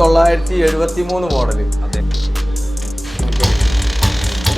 തൊള്ളായിരത്തി എഴുപത്തി മൂന്ന് മോഡൽ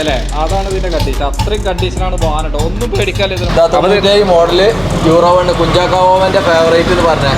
അല്ലേ? അതാണ് ഇതിന്റെ കണ്ടീഷൻ അത്രയും കണ്ടീഷനാണ് വാഹനം കേട്ടോ. ഒന്നും പേടിക്കാല്ല മോഡൽ യൂറോ വണ് കുഞ്ചാക്കോവന്റെ ഫേവറേറ്റ് എന്ന് പറഞ്ഞ.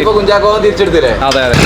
ഇപ്പൊ കുഞ്ചാക്കോവൻ തിരിച്ചെടുത്തില്ലേ? അതെ അതെ.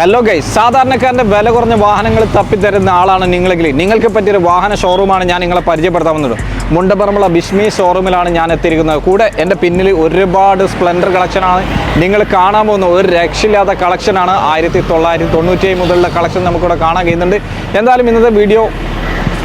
ഹലോ ഗൈ സാധാരണക്കാരന്റെ വില കുറഞ്ഞ വാഹനങ്ങൾ തപ്പിത്തരുന്ന ആളാണ് നിങ്ങളെങ്കിൽ. നിങ്ങൾക്ക് പറ്റിയൊരു വാഹന ഷോറൂമാണ് ഞാൻ നിങ്ങളെ പരിചയപ്പെടുത്താൻ വന്നത്. മുണ്ടപ്പറമ്പുള്ള ബിഷ്മി ഷോറൂമിലാണ് ഞാൻ എത്തിയിരിക്കുന്നത്. കൂടെ എന്റെ പിന്നിൽ ഒരുപാട് സ്പ്ലെൻഡർ കളക്ഷനാണ് നിങ്ങൾ കാണാൻ പോകുന്ന ഒരു രക്ഷയില്ലാത്ത കളക്ഷനാണ് ആയിരത്തി തൊള്ളായിരത്തി തൊണ്ണൂറ്റി മുതലുള്ള കളക്ഷൻ നമുക്കിവിടെ കാണാൻ കഴിയുന്നുണ്ട്. എന്തായാലും ഇന്നത്തെ വീഡിയോ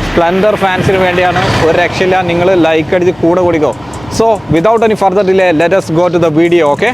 സ്പ്ലെൻഡർ ഫാൻസിന് വേണ്ടിയാണ്. ഒരു രക്ഷയില്ല നിങ്ങൾ ലൈക്ക് അടിച്ച് കൂടെ കൂടിക്കോ. So without any further delay let's go to the video okay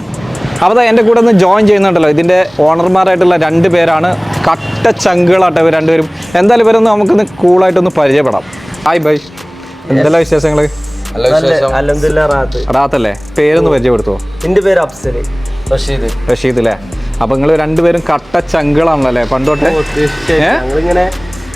അപ്പോൾ അതാ എന്റെ കൂടെ ഒന്ന് ജോയിൻ ചെയ്യുന്നുണ്ടല്ലോ. ഇതിന്റെ ഓണർമാരായിട്ടുള്ള രണ്ട് പേരാണ്. കട്ട ചങ്കുകളാട്ടോ ഇവർ രണ്ടുപേരും. എന്തായാലും ഇവരൊന്ന് നമുക്കൊന്ന് കൂളായിട്ടൊന്ന് പരിചയപ്പെടാം. ഹായ് ബൈ എന്തെല്ലാം വിശേഷങ്ങൾ റാത്തല്ലേ? പേരൊന്ന് പരിചയപ്പെടുത്തുമോ എന്റെ പേര് അഫ്സൽ റഷീദ്. റഷീദ് അല്ലേ അപ്പൊ നിങ്ങൾ രണ്ടുപേരും കട്ട ചങ്കളാണല്ലേ അല്ലേ പണ്ടോട്ടെ?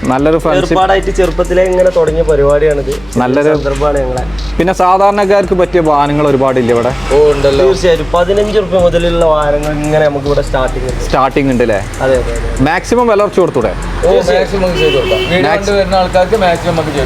നല്ലൊരു ഫ്രണ്ട്ഷിപ്പ് ചെറുപ്പത്തിലെ ഇങ്ങനെ തുടങ്ങിയ പരിപാടിയാണിത്. നല്ലൊരു- സന്ദർഭമാണ് ഞങ്ങളെ. പിന്നെ സാധാരണക്കാർക്ക് പറ്റിയ വാഹനങ്ങൾ ഒരുപാടില്ല ഇവിടെ? ഓ ഉണ്ടല്ലോ. തീർച്ചയായിട്ടും പതിനഞ്ച് റുപ്യ മുതലുള്ള വാഹനങ്ങൾ ഇങ്ങനെ നമുക്ക് ഇവിടെ സ്റ്റാർട്ടിംഗ് ഉണ്ട്. ഉണ്ട് അല്ലേ അതെ മാക്സിമം വില കുറച്ച് കൊടുത്തൂടെ?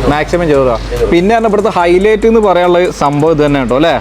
മാക്സിമം ചെയ്ത് പിന്നെ ഇവിടുത്തെ ഹൈലൈറ്റ് എന്ന് പറയാനുള്ള സംഭവം ഇത് തന്നെ കേട്ടോ അല്ലേ?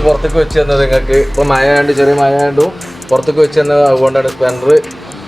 പുറത്തേക്ക് വെച്ച് തന്നത് നിങ്ങൾക്ക്. ഇപ്പൊ മഴ ആയതുകൊണ്ട് ചെറിയ മഴ ആയതുകൊണ്ടും പുറത്തേക്ക് വെച്ച് തന്നത് അതുകൊണ്ടാണ് സ്പ്ലെൻഡർ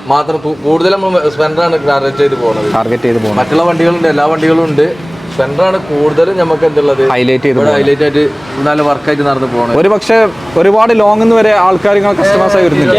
മാത്രം കൂടുതൽ നമ്മൾ സ്പെൻഡറാണ് ടാർഗറ്റ് ചെയ്ത് പോകുന്നത് ടാർഗറ്റ് ചെയ്ത് പോകുന്നത് മറ്റുള്ള വണ്ടികളുണ്ട് എല്ലാ വണ്ടികളും ഉണ്ട്. സ്പെൻഡറാണ് കൂടുതലും നമുക്ക് എന്തുള്ളത്? ഹൈലൈറ്റ് ചെയ്ത് ഹൈലൈറ്റ് ആയിട്ട് നല്ല വർക്കായിട്ട് നടന്നു പോകണം ഒരു പക്ഷേ ഒരുപാട് ലോങ് എന്ന് വരെ ആൾക്കാർ കസ്റ്റമേഴ്സ് ആയി വരുന്നില്ല.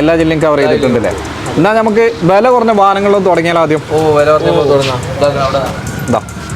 എല്ലാ ജില്ലയും കവർ ചെയ്തിട്ടുണ്ട് അല്ലേ? എന്നാൽ നമുക്ക് വില കുറഞ്ഞ വാഹനങ്ങളും തുടങ്ങിയാൽ ആദ്യം. ഓ വില കുറഞ്ഞ തുടങ്ങാം.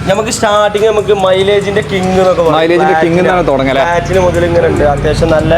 നമുക്ക് സ്റ്റാർട്ടിങ് നമുക്ക് മൈലേജിന്റെ കിങ് എന്നൊക്കെ മൈലേജിന്റെ Platinum. എന്നാണ് തുടങ്ങൽ. മുതൽ ഇങ്ങനെ ഉണ്ട്. അത്യാവശ്യം നല്ല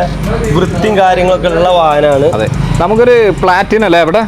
വൃത്തിയും കാര്യങ്ങളൊക്കെ ഉള്ള വാഹനമാണ് അതെ. നമുക്കൊരു പ്ലാറ്റിൻ അല്ലേ ഇവിടെ?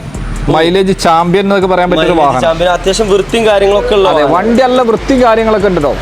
മൈലേജ് ചാമ്പ്യൻ എന്നൊക്കെ പറയാൻ പറ്റിയ വാഹനം. ചാമ്പ്യൻ അത്യാവശ്യം വൃത്തിയും കാര്യങ്ങളൊക്കെ ഉള്ള. വണ്ടി നല്ല വൃത്തിയും കാര്യങ്ങളൊക്കെ ഉണ്ട് ടയർ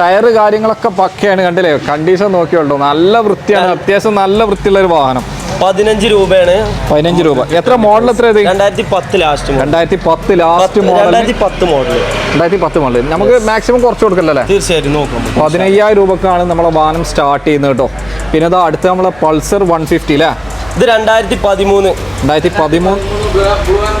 ടയറ് കാര്യങ്ങളൊക്കെ പക്കയാണ് കണ്ടില്ലേ? കണ്ടീഷൻ നോക്കിയോട്ടോ നല്ല വൃത്തിയാണ്. അത്യാവശ്യം നല്ല വൃത്തിയുള്ള ഒരു വാഹനം. പതിനഞ്ച് രൂപയാണ്. പതിനഞ്ച് രൂപ. എത്ര മോഡൽ എത്ര രണ്ടായിരത്തി പത്ത് ലാസ്റ്റ് രണ്ടായിരത്തി പത്ത് ലാസ്റ്റ് മോഡൽ രണ്ടായിരത്തി പത്ത് മോഡൽ രണ്ടായിരത്തി പത്ത് മോഡൽ നമുക്ക് മാക്സിമം കുറച്ച് കൊടുക്കല്ലേ തീർച്ചയായിട്ടും നോക്കാം. പതിനയ്യായിരം രൂപക്കാണ് നമ്മളെ വാഹനം സ്റ്റാർട്ട് ചെയ്യുന്നത് കേട്ടോ. പിന്നെ ഇതാ അടുത്ത നമ്മളെ പൾസർ വൺ ഫിഫ്റ്റി അല്ലേ ഇത് രണ്ടായിരത്തി പതിമൂന്ന്. രണ്ടായിരത്തി പതിമൂന്ന്. Blue and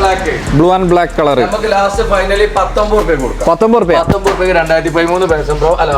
black blue and black colour നമുക്ക് ലാസ്റ്റ് ഫൈനലി പത്തൊമ്പത് രൂപ കൊടുക്കാം. പത്തൊമ്പത് രൂപ പത്തൊമ്പത് രൂപ രണ്ടായിരത്തി പതിമൂന്ന് പേഴ്സൺ പ്രോ അല്ല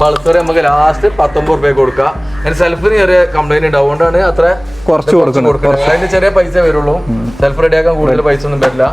പൾസർ നമുക്ക് ലാസ്റ്റ് പത്തൊമ്പത് റുപ്യ കൊടുക്കാം. അതിന് സെൽഫിന് ചെറിയ കംപ്ലൈന്റ് ഉണ്ട്. അതുകൊണ്ടാണ് അത്ര കുറച്ച് കൊടുക്കുന്നത്. അതിന് ചെറിയ പൈസ വരുള്ളൂ. സെൽഫ് റെഡിയാക്കാൻ കൂടുതൽ പൈസ ഒന്നും വരില്ല.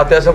അത്യാവശ്യം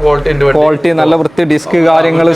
ക്വാളിറ്റി നല്ല വൃത്തി ഡിസ്ക് കാര്യങ്ങൾ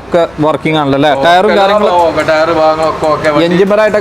ഒക്കെ വർക്കിംഗ് ആണല്ലോ അല്ലേ? ടയറും കാര്യങ്ങളും ടയർ ഭാഗങ്ങളൊക്കെ ഓക്കെ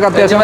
അത്യാവശ്യം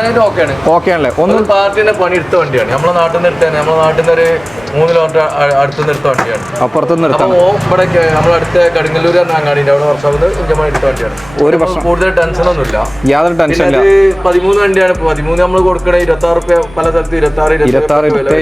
ഓക്കെ ആണല്ലേ? ഒന്ന് പാർട്ടിന്റെ പണി എടുത്ത വണ്ടിയാണ്. നമ്മളെ നാട്ടിൽ നിന്ന് നമ്മളെ നാട്ടിൽ നിന്ന് ഒരു മൂന്ന് കിലോമീറ്റർ അടുത്ത് നിർത്ത വണ്ടിയാണ്. അപ്പുറത്ത് നിർത്താം ഇവിടെ നമ്മുടെ അടുത്ത കടുങ്ങല്ലൂർ എന്ന അങ്ങാടിന്റെ അവിടെ വർഷം ഇഞ്ചമണി എടുത്ത വണ്ടിയാണ്. ഒരു അപ്പൊ വർഷം. കൂടുതൽ ടെൻഷൻ ഒന്നുമില്ല. യാതൊരു ടെൻഷൻ ഇല്ല. പതിമൂന്ന് വണ്ടിയാണ്. പതിമൂന്ന് നമ്മൾ കൊടുക്കണേ ഇരുപത്തി ആറ് റുപ്യ പല സ്ഥലത്ത് ഇരുപത്തി ആറ് ഇരുപത്തി ആറ് ഇരുപത്തി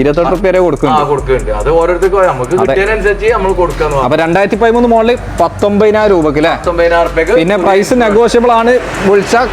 ഇരുപത്തെട്ട് റുപ്യ വരെ കൊടുക്കുന്നുണ്ട്. അത് ഓരോരുത്തർക്കും നമുക്ക് കിട്ടിയതിനനുസരിച്ച് നമ്മൾ പറഞ്ഞു അപ്പൊ രണ്ടായിരത്തി പതിമൂന്ന് മോഡൽ പത്തൊമ്പതിനായിരം രൂപക്ക് അല്ലേ പത്തൊമ്പതിനായിരം പിന്നെ പ്രൈസ് നെഗോഷ്യബിൾ ആണ്. വിളിച്ചാൽ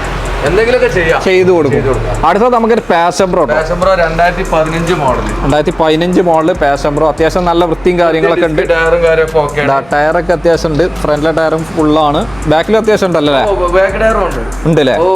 എന്തെങ്കിലുമൊക്കെ ചെയ്യാം. ചെയ്തു കൊടുക്കും. അടുത്തത് നമുക്കൊരു പാഷൻ പ്രോ പാഷൻ പ്രോ രണ്ടായിരത്തി പതിനഞ്ച് മോഡൽ രണ്ടായിരത്തി പതിനഞ്ച് മോഡൽ പാഷൻ പ്രോ അത്യാവശ്യം നല്ല വൃത്തിയും കാര്യങ്ങളൊക്കെ ഉണ്ട്. ടയറും കാര്യമൊക്കെ ഓക്കെയാണ് ദാ ടയറൊക്കെ അത്യാവശ്യം ഉണ്ട്. ഫ്രണ്ടിലെ ടയറും ഫുള്ളാണ് ബാക്കിലും അത്യാവശ്യം ഉണ്ടല്ലേ? ബാക്ക് ടയറും ഉണ്ട്. ഉണ്ടല്ലേ? ഓ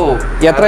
എത്ര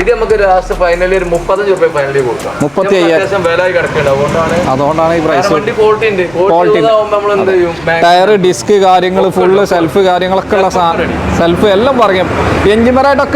ഇത് നമുക്ക് ലാസ്റ്റ് ഫൈനലി ഒരു മുപ്പത്തഞ്ച് റുപ്യ ഫൈനലി കൊടുക്കാം. മുപ്പത്തി അയ്യായിരം. വിലയായി വില കിടക്കുന്നുണ്ട്. അതുകൊണ്ടാണ് ഈ പ്രൈസ് വണ്ടി ക്വാളിറ്റി ഉണ്ട്. ക്വാളിറ്റി നമ്മൾ എന്ത് ചെയ്യും? ടയർ ഡിസ്ക് കാര്യങ്ങൾ ഫുള്ള് സെൽഫ് കാര്യങ്ങളൊക്കെ ഉള്ള സാധനം സെൽഫ് എല്ലാം പറയും. എഞ്ചിൻപരായിട്ടൊക്കെ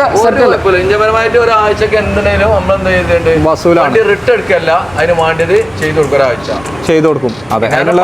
ഒരാഴ്ചക്ക് നമ്മൾ എന്ത് ചെയ്തിട്ടുണ്ട്? വസൂലാണ്. റിട്ട് എടുക്കല്ല. അതിന് വേണ്ടത് ചെയ്ത് കൊടുക്കും ഒരാഴ്ച. ചെയ്തു കൊടുക്കും. അതെ. അതിനുള്ള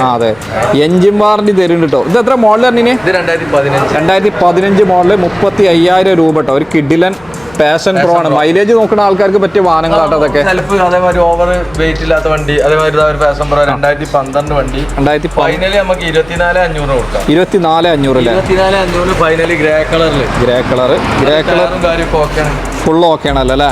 അതെ. എഞ്ചിൻ വാറണ്ടി തരുന്നുണ്ട് കേട്ടോ. ഇത് എത്ര മോഡൽ പറഞ്ഞിന് ഇത് രണ്ടായിരത്തി പതിനഞ്ച്. രണ്ടായിരത്തി പതിനഞ്ച് മോഡൽ മുപ്പത്തി അയ്യായിരം രൂപ കേട്ടോ. ഒരു കിഡിലൻ പാഷൻ പ്രോ ആണ്. മൈലേജ് നോക്കുന്ന ആൾക്കാർക്ക് പറ്റിയ വാഹനങ്ങളാട്ടോ അതൊക്കെ. അതേമാതിരി ഓവർ വെയിറ്റ് ഇല്ലാത്ത വണ്ടി അതേമാതിരി ഒരു ഫാഷൻ പ്രോ രണ്ടായിരത്തി പന്ത്രണ്ട് വണ്ടി. രണ്ടായിരത്തി ഫൈനലി നമുക്ക് ഇരുപത്തിനാല് അഞ്ഞൂറ് കൊടുക്കാം. ഇരുപത്തി നാല് അഞ്ഞൂറ് ഇരുപത്തിനാല് അഞ്ഞൂറ് ഫൈനലി ഗ്രേ കളറിൽ ഗ്രേ കളർ ഗ്രേ കളർ കാര്യമൊക്കെ ഓക്കെയാണ് ഫുൾ ഓക്കെ ആണല്ലോ അല്ലേ?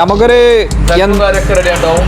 നമുക്കൊരു കാര്യമൊക്കെ റെഡി ഉണ്ടാവും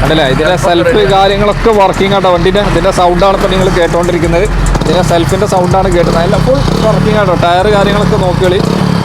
കണ്ടല്ലേ? ഇതിന്റെ സെൽഫ് കാര്യങ്ങളൊക്കെ വർക്കിംഗ് ആട്ടോ. വണ്ടിന്റെ ഇതിന്റെ സൗണ്ടാണ് ഇപ്പൊ നിങ്ങൾ കേട്ടോണ്ടിരിക്കുന്നത്. ഇതിന്റെ സെൽഫിന്റെ സൗണ്ടാണ് കേട്ടത്. അതിൽ ഫുൾ വർക്കിംഗ് ആട്ടോ. ടയർ കാര്യങ്ങളൊക്കെ നോക്കിയോളി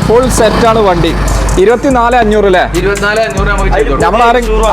ഫുൾ സെറ്റാണ് വണ്ടി. ഇരുപത്തിനാല് അഞ്ഞൂറ് അല്ലേ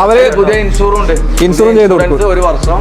അവർ പുതിയ ഇൻഷൂറും ഉണ്ട്. ഇൻഷൂറും ചെയ്ത് കൊടുക്കും. ഇൻഷുറൻസ് ഒരു വർഷം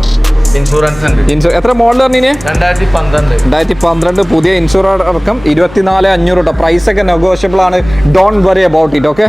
ഇൻഷുറൻസ് ഉണ്ട്. എത്ര മോഡൽ പറഞ്ഞിന്? രണ്ടായിരത്തി പന്ത്രണ്ട് രണ്ടായിരത്തി പന്ത്രണ്ട് പുതിയ ഇൻഷുറൻസ് അടക്കം ഇരുപത്തിനാല് അഞ്ഞൂറ് കേട്ടോ പ്രൈസ് ഒക്കെ നെഗോഷ്യബിൾ ആണ്. Don't worry about it okay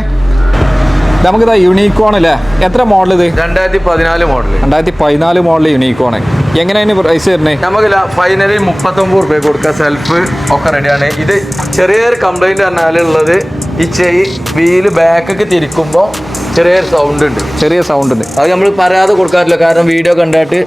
നമുക്കിതാ യൂണിക്കോൺ അല്ലേ എത്ര മോഡൽ ഇത്? രണ്ടായിരത്തി പതിനാല് മോഡൽ രണ്ടായിരത്തി പതിനാല് മോഡൽ യുണീക്കോൺ എങ്ങനെയാണ് പ്രൈസ് വരുന്നത് നമുക്ക് ഫൈനലി മുപ്പത്തൊമ്പത് റുപ്യ കൊടുക്കുക സെൽഫ് ഒക്കെ റെഡിയാണ് ഇത് ചെറിയൊരു കംപ്ലൈന്റ് പറഞ്ഞാലുള്ളത് ഈ ചെയി വീൽ ബാക്കൊക്കെ തിരിക്കുമ്പോൾ ചെറിയൊരു സൗണ്ട് ഉണ്ട്. ചെറിയ സൗണ്ട് ഉണ്ട്. അത് നമ്മൾ പറയാതെ കൊടുക്കാറില്ല. കാരണം വീഡിയോ കണ്ടിട്ട്.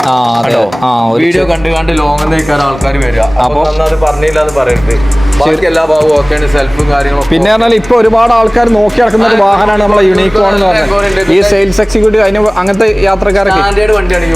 വീഡിയോ കണ്ടു? കണ്ട് ലോങ് നിൽക്കാൻ ആൾക്കാർ വരിക. അപ്പോൾ അപ്പൊ- അത് പറഞ്ഞില്ല എന്ന് പറയരുത്. ബാക്കി എല്ലാ ഭാഗവും ഓക്കെയാണ് സെൽഫും കാര്യങ്ങളും പിന്നെ പറഞ്ഞാൽ ഇപ്പൊ ഒരുപാട് ആൾക്കാർ നോക്കി നടക്കുന്ന ഒരു വാഹനമാണ് നമ്മളെ യൂണിക്കോൺ എന്ന് പറഞ്ഞത് ഈ സെയിൽസ് എക്സിക്യൂട്ടീവ് അതിന് അങ്ങനത്തെ യാത്രക്കാരൊക്കെ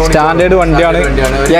സ്റ്റാൻഡേർഡ് വണ്ടിയാണ്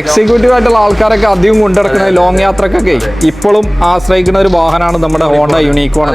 എക്സിക്യൂട്ടീവ് ആയിട്ടുള്ള ആൾക്കാരൊക്കെ അധികം കൊണ്ടിടക്കുന്ന ലോങ് യാത്രക്കൊക്കെ ഇപ്പോഴും ആശ്രയിക്കുന്ന ഒരു വാഹനമാണ് നമ്മുടെ ഹോണ്ട യൂണിക്കോൺ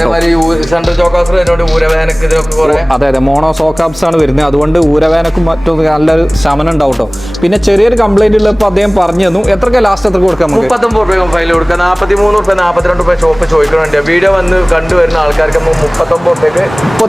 അതെ അതെ. മോണോ സോക്കാബ്സ് ആണ് വരുന്നത്. അതുകൊണ്ട് ഊരവേനക്കും മറ്റും നല്ലൊരു ശമനം ഉണ്ടാവും കേട്ടോ പിന്നെ ചെറിയൊരു കംപ്ലൈന്റ് ഉള്ളപ്പോൾ അദ്ദേഹം പറഞ്ഞു തന്നു. എത്രക്കെ ലാസ്റ്റ് എത്ര കൊടുക്കാം മുപ്പത്തൊമ്പത് രൂപ ഫൈൽ കൊടുക്കാം നാൽപ്പത്തി മൂന്ന് രൂപ നാൽപ്പത്തിരണ്ട് ഷോപ്പ് ചോദിക്കണുണ്ട് വീഡിയോ വന്ന് കണ്ടുവരുന്ന ആൾക്കാർക്ക് നമ്മൾ മുപ്പത്തൊമ്പത് റുപ്യക്ക്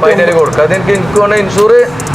ഫൈനൽ കൊടുക്കുക അതെനിക്ക് എനിക്ക് വേണ്ട ഇൻഷൂർ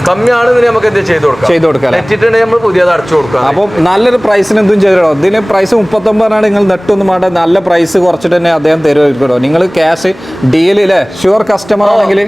കമ്മിയാണെന്ന് നമുക്ക് എന്ത് ചെയ്ത് കൊടുക്കാം? ചെയ്ത് കൊടുക്കാം വെച്ചിട്ടുണ്ടെങ്കിൽ നമ്മൾ പുതിയത് അടച്ചു കൊടുക്കാം. അപ്പോൾ നല്ലൊരു പ്രൈസിന് എന്തും ചെയ്തിടോ ഇതിന് പ്രൈസ് മുപ്പത്തൊമ്പതിനാണ് നിങ്ങൾ നെട്ടൊന്നും വേണ്ട നല്ല പ്രൈസ് കുറച്ചിട്ട് തന്നെ അദ്ദേഹം തരുമായിരിക്കും നിങ്ങൾ ക്യാഷ് ഡീലില്ലേ ഷുവർ കസ്റ്റമർ ആണെങ്കിൽ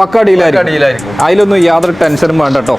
പക്ക ഡീലായിരിക്കും അതിലൊന്നും യാതൊരു ടെൻഷനും വേണ്ട കേട്ടോ.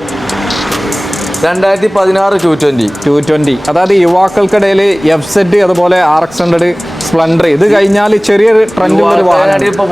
രണ്ടായിരത്തി പതിനാറ് ടു ട്വന്റി ടു ട്വന്റി അതായത് യുവാക്കൾക്കിടയിൽ എഫ് സെറ്റ് അതുപോലെ ആർ എക്സ് ഹൺഡ്രഡ് സ്പ്ലെൻഡർ ഇത് കഴിഞ്ഞാൽ ചെറിയൊരു ട്രെൻഡ് ഒരു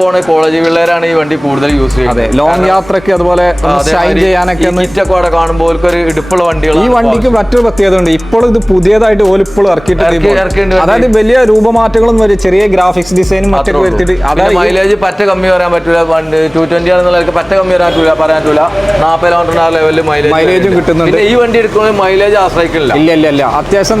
പോണ കോളേജ് പിള്ളേരാണ് ഈ വണ്ടി കൂടുതൽ യൂസ് ചെയ്യുന്നത്. അതെ ലോങ് യാത്രയ്ക്ക് അതുപോലെ ഷൈൻ ചെയ്യാനൊക്കെ അവിടെ കാണുമ്പോൾ ഒരു ഇടുപ്പുള്ള വണ്ടികൾ ഈ വണ്ടിക്ക് മറ്റൊരു പ്രത്യേകത ഉണ്ട് ഇപ്പോൾ ഇത് പുതിയതായിട്ട് ഓലിപ്പോൾ ഇറക്കിയിട്ട് ഇറക്കിയിട്ടുണ്ട്. അതായത് വലിയ രൂപമാറ്റങ്ങളും വരും ചെറിയ ഗ്രാഫിക്സ് ഡിസൈനും മറ്റൊക്കെ വരുത്തിയിട്ട് അതായത് മൈലേജ് പറ്റ കമ്മി വരാൻ പറ്റൂല. വണ്ടി ടു ട്വന്റി ആണെന്നുള്ളവർക്ക് പറ്റ കമ്മി വരാൻ പറ്റൂല പറയാൻ പറ്റൂല. നാൽപ്പത് കിലോമീറ്റർ ആ ലെവലിൽ മൈലേജ് മൈലേജും കിട്ടുന്നുണ്ട്. ഈ വണ്ടി എടുക്കുമ്പോൾ മൈലേജ് ആശ്രയിക്കില്ല. ഇല്ല ഇല്ല ഇല്ല. അത്യാവശ്യം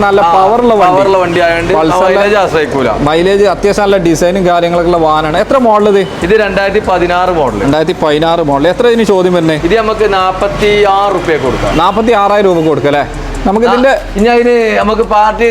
നല്ല പവറുള്ള പവറുള്ള വണ്ടി. ആയതുകൊണ്ട് മൈലേജ് ആശ്രയിക്കൂല. മൈലേജ് അത്യാവശ്യം നല്ല ഡിസൈനും കാര്യങ്ങളൊക്കെ ഉള്ള വാഹനമാണ്. എത്ര മോഡൽ ഇത്? ഇത് രണ്ടായിരത്തി പതിനാറ് മോഡൽ രണ്ടായിരത്തി പതിനാറ് മോഡൽ എത്ര ഇതിന് ചോദ്യം വരുന്നത് ഇത് നമുക്ക് നാപ്പത്തി ആറ് റുപ്യ കൊടുക്കാം. നാൽപ്പത്തി ആറായിരം രൂപ കൊടുക്കാം അല്ലേ? നമുക്ക് ഇതിന്റെ ഇനി അതിന് നമുക്ക് പാർട്ടി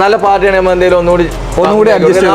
നല്ല പാർട്ടിയാണ് നമ്മൾ എന്തെങ്കിലും ഒന്നുകൂടി ഒന്നുകൂടി അഡ്ജസ്റ്റ്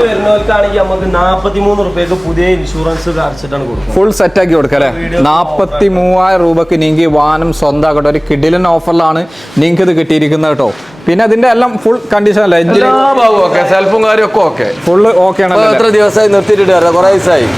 വരുന്നവർക്കാണെങ്കിൽ നമുക്ക് റുപ്യക്ക് പുതിയ ഇൻഷുറൻസ് അടച്ചിട്ടാണ് ഫുൾ സെറ്റ് ആക്കി കൊടുക്കാം അല്ലേ? നാപ്പത്തി മൂവായിരം രൂപക്ക് നിങ്ങൾക്ക് വാഹനം സ്വന്തമാക്കട്ടെ. ഒരു കിഡിലൻ ഓഫറിലാണ് നിങ്ങൾക്ക് ഇത് കിട്ടിയിരിക്കുന്നത് കേട്ടോ. പിന്നെ അതിന്റെ എല്ലാം ഫുൾ കണ്ടീഷൻ അല്ല? എഞ്ചിൻ ഭാഗവും ഓക്കെ സെൽഫും കാര്യമൊക്കെ ഓക്കെ ഫുള്ള് ഓക്കെ ആണ് എത്ര ദിവസമായി നിർത്തിയിട്ടിട്ട് കുറെ ദിവസമായി.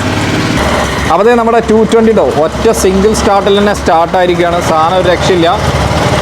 അപ്പോൾ നമ്മുടെ ടു ട്വന്റി ഡോ ഒറ്റ സിംഗിൾ സ്റ്റാർട്ടിൽ തന്നെ സ്റ്റാർട്ട് ആയിരിക്കുകയാണ്. സാധനം ഒരു രക്ഷയില്ല.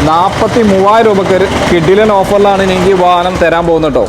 നാൽപ്പത്തി മൂവായിരം രൂപക്ക് ഒരു കിഡിലൻ ഓഫറിലാണ് എനിക്ക് ഈ വാഹനം തരാൻ പോകുന്നത് കേട്ടോ.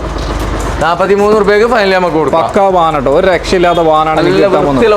നാൽപ്പത്തി മൂന്ന് റുപ്യക്ക് ഫൈനലി നമുക്ക് കൊടുക്കാം. പക്ക വാഹനം കേട്ടോ. ഒരു രക്ഷയില്ലാത്ത വാഹനമാണ്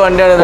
വണ്ടിയാണ്.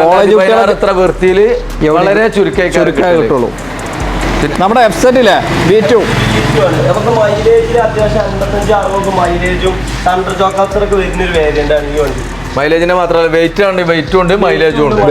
വളരെ ചുരുക്കായി ചുരുക്കമായി കിട്ടുള്ളൂ. നമ്മുടെ എഫ്സെറ്റില്ലേ ബി ടു നമുക്ക് മൈലേജിൽ അത്യാവശ്യം അൻപത്തഞ്ച് അറുപത് മൈലേജും തണ്ടർ ചോക്കാസറൊക്കെ വരുന്ന ഒരു വേരിയന്റ് ആണ് ഈ വണ്ടി. മൈലേജിനെ മാത്രമല്ല വെയിറ്റ് ഉണ്ട് വെയിറ്റും ഉണ്ട് മൈലേജും ഉണ്ട്.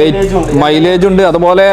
മൈലേജ് ഉണ്ട്. അതുപോലെ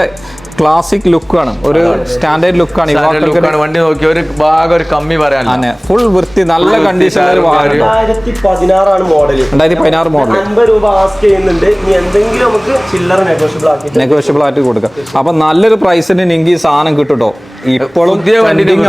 ക്ലാസിക് ലുക്കാണ് ഒരു സ്റ്റാൻഡേർഡ് ലുക്കാണ് ലുക്കാണ് വണ്ടി നോക്കി ഒരു ഭാഗം ഒരു കമ്മി പറയാനില്ല. ഫുൾ വൃത്തി നല്ല കണ്ടീഷൻ രണ്ടായിരത്തി പതിനാറാണ് മോഡൽ രണ്ടായിരത്തി പതിനാറ് മോഡൽ അൻപത് രൂപ ആസ്ക് ചെയ്യുന്നുണ്ട്. ഇനി എന്തെങ്കിലും നമുക്ക് ചില്ലറ നെഗോഷ്യബിൾ ആക്കി നെഗോഷ്യബിൾ ആയിട്ട് കൊടുക്കാം. അപ്പൊ നല്ലൊരു പ്രൈസിന് നിങ്ങൾക്ക് ഈ സാധനം കിട്ടുട്ടോ? ഇപ്പോഴും പുതിയ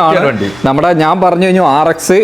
ആണ്. വണ്ടി. നമ്മുടെ ഞാൻ പറഞ്ഞു കഴിഞ്ഞു R X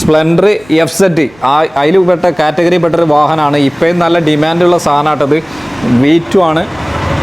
Splendor F set ആ അതിൽ പെട്ട കാറ്റഗറി പെട്ട ഒരു വാഹനമാണ്. ഇപ്പോഴും നല്ല ഡിമാൻഡുള്ള സാധനമായിട്ടത് വി ടു ആണ്.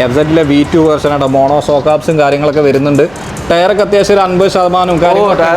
എഫ് സെറ്റിലെ വി ടു വേർഷനാണ് മോണോ സോക്കാപ്സും കാര്യങ്ങളൊക്കെ വരുന്നുണ്ട്. ടയറൊക്കെ അത്യാവശ്യം ഒരു അൻപത്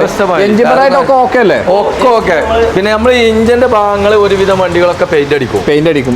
ഇഷ്ടമായി. എഞ്ചിനറായിട്ടൊക്കെ ഓക്കെ അല്ലേ? ഒക്കെ ഓക്കെ പിന്നെ നമ്മൾ ഇഞ്ചിന്റെ ഭാഗങ്ങൾ ഒരുവിധം വണ്ടികളൊക്കെ പെയിന്റ് അടിക്കും. പെയിന്റ് അടിക്കും.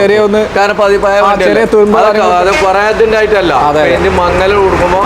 ചെറിയ ഒന്ന് കാരണം അത് ആയിട്ടല്ല. പെയിന്റ് മങ്ങൽ കൊടുക്കുമ്പോ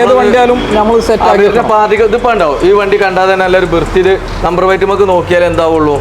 ഏത് വണ്ടിയാലും നമ്മൾ സെറ്റ് ആക്കി പാതിക ഇതിപ്പോ ഉണ്ടാവും ഈ വണ്ടി കണ്ടാൽ തന്നെ നല്ലൊരു വൃത്തിയിൽ നമ്പർ പ്ലേറ്റ് നമുക്ക് നോക്കിയാൽ എന്താവുള്ളൂ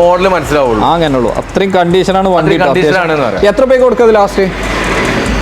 മോഡൽ മനസ്സിലാവുള്ളൂ. അങ്ങനെയുള്ളൂ. അത്രയും കണ്ടീഷനാണ് വണ്ടി പറയാം. എത്ര പേക്ക് കൊടുക്കുന്നത് ലാസ്റ്റ് ഇത്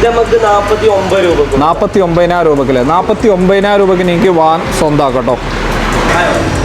നമുക്ക് നാൽപ്പത്തി ഒമ്പത് രൂപ നാൽപ്പത്തി ഒമ്പതിനായിരം രൂപക്കല്ലേ? നാൽപ്പത്തി ഒമ്പതിനായിരം രൂപക്ക് നിങ്ങൾക്ക് വാൻ സ്വന്തമാക്കട്ടോ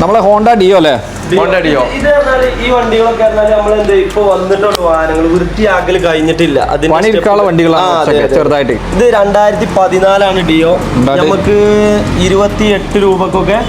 നമ്മളെ ഹോണ്ട ഡിയോ അല്ലേ? Honda Dio. ഇത് പറഞ്ഞാൽ ഈ വണ്ടികളൊക്കെ പറഞ്ഞാൽ നമ്മൾ എന്ത് ഇപ്പൊ വന്നിട്ടുള്ള വാഹനങ്ങൾ വൃത്തിയാക്കൽ കഴിഞ്ഞിട്ടില്ല. അതിനുള്ള വണ്ടികളാണ് ചെറുതായിട്ട്. ഇത് രണ്ടായിരത്തി പതിനാലാണ് ഡിയോ നമുക്ക് ഇരുപത്തി എട്ട് രൂപക്കൊക്കെ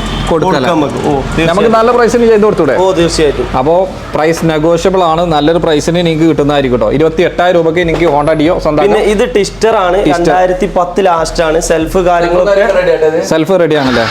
നമുക്ക്. നല്ല പ്രൈസിന് ചെയ്ത് കൊടുത്തൂടെ? ഓ തീർച്ചയായിട്ടും. അപ്പോ പ്രൈസ് നെഗോഷ്യബിൾ ആണ്. നല്ലൊരു പ്രൈസിന് നിങ്ങൾക്ക് കിട്ടുന്നതായിരിക്കും കേട്ടോ. ഇരുപത്തി എട്ടായിരം രൂപക്ക് നിങ്ങൾക്ക് ഹോണ്ട ഡിയോ പിന്നെ ഇത് ടിസ്റ്റർ ആണ്. രണ്ടായിരത്തി പത്ത് ലാസ്റ്റ് ആണ്. സെൽഫ് കാര്യങ്ങളൊക്കെ സെൽഫ് റെഡി ആണല്ലേ?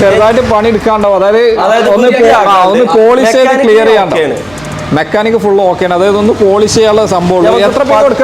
ചെറുതായിട്ട് പണി എടുക്കാണ്ടാവും അതായത് അതായത് ഒന്ന് ഒന്ന് പോളിഷ് ചെയ്ത് ക്ലിയർ ചെയ്യാണ്ടോ മെക്കാനിക് ഫുൾ ഓക്കെ ആണ്. അതായത് ഒന്ന് പോളിഷ് ചെയ്യാനുള്ള സംഭവം എത്ര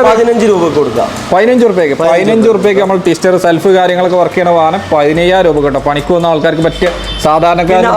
പതിനഞ്ച് രൂപ കൊടുക്കാം. പതിനഞ്ച് റുപ്യക്ക് പതിനഞ്ച് റുപ്യക്ക് നമ്മൾ ടിസ്റ്റർ സെൽഫ് കാര്യങ്ങളൊക്കെ വർക്ക് ചെയ്യണ വാഹനം പതിനയ്യായിരം രൂപ കേട്ടോ. പണിക്ക് വന്ന ആൾക്കാർക്ക് പറ്റിയ സാധാരണക്കാരാണ്.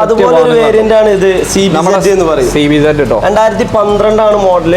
ഇത് സി ബി സെഡ് കേട്ടോ രണ്ടായിരത്തി പന്ത്രണ്ടാണ് മോഡൽ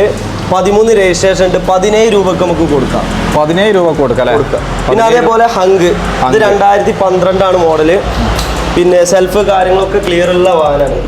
പതിമൂന്ന് രജിസ്ട്രേഷൻ ഉണ്ട്. പതിനേഴ് രൂപക്ക് നമുക്ക് കൊടുക്കാം. പതിനേഴ് രൂപ കൊടുക്കാം പിന്നെ അതേപോലെ ഹങ്ക് ഇത് ഹങ്ക്. രണ്ടായിരത്തി പന്ത്രണ്ടാണ് മോഡൽ പിന്നെ സെൽഫ് കാര്യങ്ങളൊക്കെ ക്ലിയർ ഉള്ള വാഹനമാണ്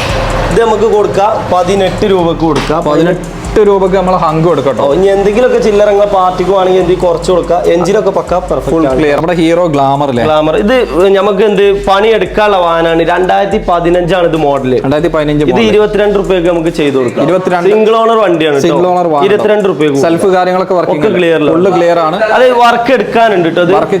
ഇത് നമുക്ക് കൊടുക്കാം. പതിനെട്ട് രൂപക്ക് കൊടുക്കാം. പതിനെട്ട് രൂപക്ക് നമ്മൾ ഹങ്ക് കൊടുക്കട്ടോ. ഇനി എന്തെങ്കിലുമൊക്കെ ചില്ലറങ്ങൾ പാർട്ടിക്ക് വേണമെങ്കിൽ എന്തെങ്കിലും കുറച്ച് കൊടുക്കുക എഞ്ചിനൊക്കെ പക്ക ഫുൾ ക്ലിയർ നമ്മുടെ ഹീറോ ഗ്ലാമർ ഗ്ലാമർ ഇത് നമുക്ക് എന്ത് പണി എടുക്കാനുള്ള വാഹനമാണ് രണ്ടായിരത്തി പതിനഞ്ചാണ് ഇത് മോഡൽ രണ്ടായിരത്തി പതിനഞ്ച് ഇത് ഇരുപത്തിരണ്ട് റുപ്യക്ക് നമുക്ക് ചെയ്തു കൊടുക്കാം. ഇരുപത്തിരണ്ട്. സിംഗിൾ ഓണർ വണ്ടിയാണ്. സിംഗിൾ ഓണർ ഇരുപത്തിരണ്ട് റുപ്യക്ക് സെൽഫ് കാര്യങ്ങളൊക്കെ വർക്ക് ക്ലിയർ ഫുള്ള് ക്ലിയർ ആണ്. അത് വർക്ക് എടുക്കാനുണ്ട് കേട്ടോ വർക്ക്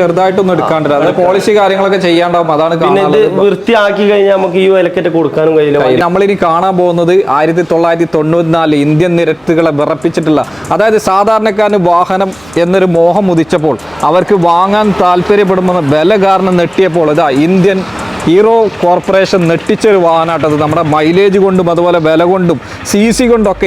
ചെറുതായിട്ടൊന്നും എടുക്കാണ്ട് അത് പോളിഷി കാര്യങ്ങളൊക്കെ ചെയ്യാണ്ടാവും. അതാണ് പിന്നെ ഇത് വൃത്തിയാക്കി കഴിഞ്ഞാൽ നമുക്ക് ഈ വിലക്കറ്റ് കൊടുക്കാനും കഴിയില്ല നമ്മളിനി കാണാൻ പോകുന്നത് ആയിരത്തി തൊള്ളായിരത്തി തൊണ്ണൂറ്റിനാല് ഇന്ത്യൻ നിരത്തുകളെ വിറപ്പിച്ചിട്ടുള്ള അതായത് സാധാരണക്കാരന് വാഹനം എന്നൊരു മോഹം ഉദിച്ചപ്പോൾ അവർക്ക് വാങ്ങാൻ താല്പര്യപ്പെടുമെന്ന് വില കാരണം നെട്ടിയപ്പോൾ ഇതാ ഇന്ത്യൻ ഹീറോ കോർപ്പറേഷൻ നെട്ടിച്ചൊരു വാഹനമാട്ടത് നമ്മുടെ മൈലേജ് കൊണ്ടും അതുപോലെ വില കൊണ്ടും സി സി കൊണ്ടൊക്കെ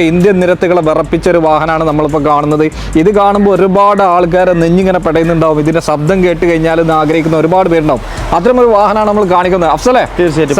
ഇന്ത്യൻ നിരത്തുകളെ വിറപ്പിച്ചൊരു വാഹനമാണ് നമ്മളിപ്പോൾ കാണുന്നത്. ഇത് കാണുമ്പോൾ ഒരുപാട് ആൾക്കാരെ നെഞ്ഞിങ്ങനെ പെടയുന്നുണ്ടാവും. ഇതിന്റെ ശബ്ദം കേട്ട് കഴിഞ്ഞാൽ എന്ന് ആഗ്രഹിക്കുന്ന ഒരുപാട് പേരുണ്ടാവും. അത്തരമൊരു വാഹനമാണ് നമ്മൾ കാണിക്കുന്നത്. അഫ്സലേ? തീർച്ചയായിട്ടും.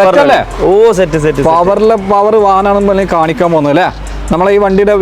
ഓ സെറ്റ് സെറ്റ് പവറിലെ പവർ വാഹനമാണെന്ന് പറഞ്ഞാൽ കാണിക്കാൻ പോകുന്നു അല്ലേ? നമ്മളെ ഈ വണ്ടിയുടെ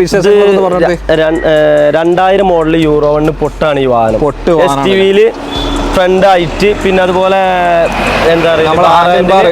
പറഞ്ഞത് രണ്ടായിരം മോഡൽ യൂറോ വണ് പൊട്ടാണ് ഈ വാഹനം. പൊട്ട് എസ് ടി വിയിൽ ഫ്രണ്ട് ഹൈറ്റ് പിന്നെ അതുപോലെ എന്താ പറയുക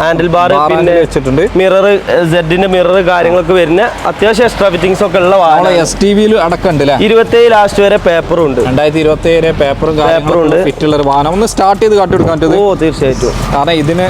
ഹാൻഡിൽ ബാർ പിന്നെ വെച്ചിട്ടുണ്ട്. മിറർ സെഡിന്റെ മിറർ കാര്യങ്ങളൊക്കെ വരുന്ന അത്യാവശ്യം എക്സ്ട്രാ ഫിറ്റിംഗ്സ് ഒക്കെ ഉള്ള വാഹനം എസ് ടി വിയിൽ അടക്കമുണ്ട് ഇരുപത്തി ഇരുപത്തേഴ് ലാസ്റ്റ് വരെ പേപ്പറും ഉണ്ട്. രണ്ടായിരത്തി ഇരുപത്തി ഏഴ് പേപ്പറും പേപ്പറും ഉണ്ട്. ഫിറ്റുള്ള ഒരു വാഹനം. ഒന്ന് സ്റ്റാർട്ട് ചെയ്ത് കാട്ടി കൊടുക്കാൻ ഓ തീർച്ചയായിട്ടും. കാരണം ഇതിന്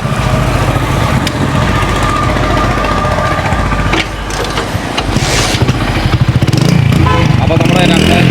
സൗണ്ടാണ്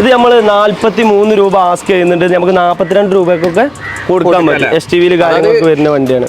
ഇത് നമ്മൾ നാല്പത്തി മൂന്ന് രൂപ ആസ്ക് ചെയ്യുന്നുണ്ട്. നമുക്ക് നാൽപ്പത്തിരണ്ട് രൂപക്കൊക്കെ കൊടുക്കാൻ പറ്റും? എസ് ടി വിയിൽ കാര്യങ്ങളൊക്കെ വരുന്ന വണ്ടിയാണ്.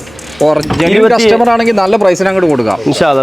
കസ്റ്റമർ ആണെങ്കിൽ നല്ല പ്രൈസിന് അങ്ങോട്ട് കൊടുക്കാം?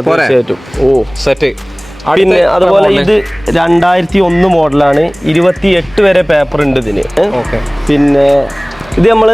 തീർച്ചയായിട്ടും. ഓ സെറ്റ് പിന്നെ അതുപോലെ ഇത് രണ്ടായിരത്തി ഒന്ന് മോഡലാണ് ഇരുപത്തി എട്ട് വരെ പേപ്പർ ഉണ്ട് ഇതിന്? പിന്നെ ഇത് നമ്മൾ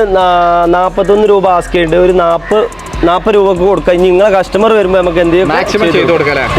നാൽപ്പത്തൊന്ന് രൂപ ആസ്ക് ചെയ്യേണ്ടത് ഒരു നാൽപ്പത് നാൽപ്പത് രൂപക്ക് കൊടുക്കാം. ഇനി നിങ്ങളെ കസ്റ്റമർ വരുമ്പോൾ നമുക്ക് എന്ത്?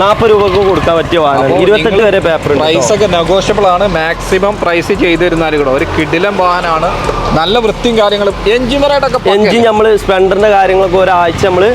നാൽപ്പത് രൂപക്ക് കൊടുക്കാൻ പറ്റിയ വാഹനം. ഇരുപത്തെട്ട് വരെ പേപ്പർ ഉണ്ട് പ്രൈസ് ഒക്കെ നെഗോഷ്യബിൾ ആണ്. മാക്സിമം പ്രൈസ് ചെയ്ത് തരുന്നാലും കൂടെ ഒരു കിടിലം വാഹനമാണ്. നല്ല വൃത്തിയും കാര്യങ്ങളും. എഞ്ചിനറായിട്ടൊക്കെ എഞ്ചിൻ നമ്മൾ സ്പ്ലെൻഡറിന്റെ കാര്യങ്ങളൊക്കെ ഒരാഴ്ച നമ്മൾ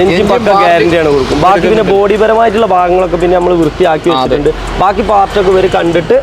എഞ്ചിൻ Engine പക്ക ഗ്യാരണ്ടിയാണ് കൊടുക്കും ബാക്കി പിന്നെ ബോഡി പരമായിട്ടുള്ള ഭാഗങ്ങളൊക്കെ പിന്നെ നമ്മൾ വൃത്തിയാക്കി വെച്ചിട്ടുണ്ട്. ബാക്കി പാർട്ടൊക്കെ ഇവർ കണ്ടിട്ട്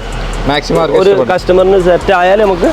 മാക്സിമം ഒരു കസ്റ്റമറിന് സെറ്റ് ആയാലും നമുക്ക്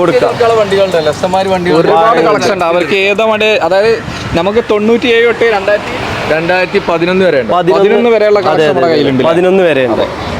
കൊടുക്കാം. വണ്ടികളുണ്ട് എസ്എംആർ വണ്ടികൾ ഒരുപാട് കളക്ഷൻ ഉണ്ട്. അവർക്ക് ഏതാ വണ്ടി അതായത് നമുക്ക് തൊണ്ണൂറ്റി ഏഴ് തൊട്ട് രണ്ടായിരത്തി രണ്ടായിരത്തി പതിനൊന്ന് വരെ പതിനൊന്ന് വരെയുള്ള നമ്മുടെ കയ്യിലുണ്ട് പതിനൊന്ന് വരെ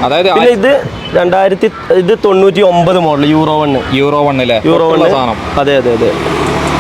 അതായത് പിന്നെ ഇത് രണ്ടായിരത്തി ഇത് തൊണ്ണൂറ്റി ഒമ്പത് മോഡൽ യൂറോ വണ് യൂറോ വണ്ണിലെ യൂറോ വണ് സാധനം. അതെ അതെ അതെ.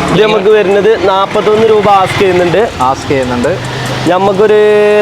ഇത് നമുക്ക് വരുന്നത് നാൽപ്പത്തൊന്ന് രൂപ ആസ്ക് ചെയ്യുന്നുണ്ട്. ആസ്ക് ചെയ്യുന്നുണ്ട്. നമുക്കൊരു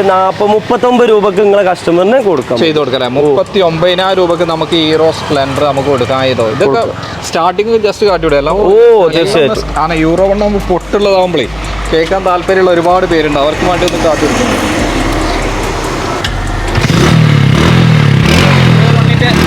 നാൽപ്പത് മുപ്പത്തൊമ്പത് രൂപക്ക് നിങ്ങളെ കസ്റ്റമറിന് കൊടുക്കാം. ചെയ്ത് കൊടുക്കാം മുപ്പത്തി ഒമ്പതിനായിരം രൂപക്ക് നമുക്ക് ഹീറോ സ്പ്ലെൻഡർ നമുക്ക് കൊടുക്കാൻ ചെയ്തോ ഇതൊക്കെ സ്റ്റാർട്ടിങ് ജസ്റ്റ് കാട്ടിവിടെ അല്ല ഓ, തീർച്ചയായിട്ടും. ആണ്. യൂറോ വണ്ണം നമുക്ക് പൊട്ടുള്ളതാകുമ്പോഴേ കേൾക്കാൻ താല്പര്യമുള്ള ഒരുപാട് പേരുണ്ട്. അവർക്ക് വേണ്ടി ഒന്ന് കാട്ടി കൊടുക്കും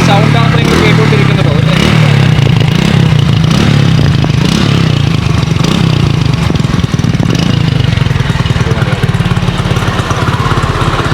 സൗണ്ടാണ് നിങ്ങൾ കേട്ടുകൊണ്ടിരിക്കുന്നത്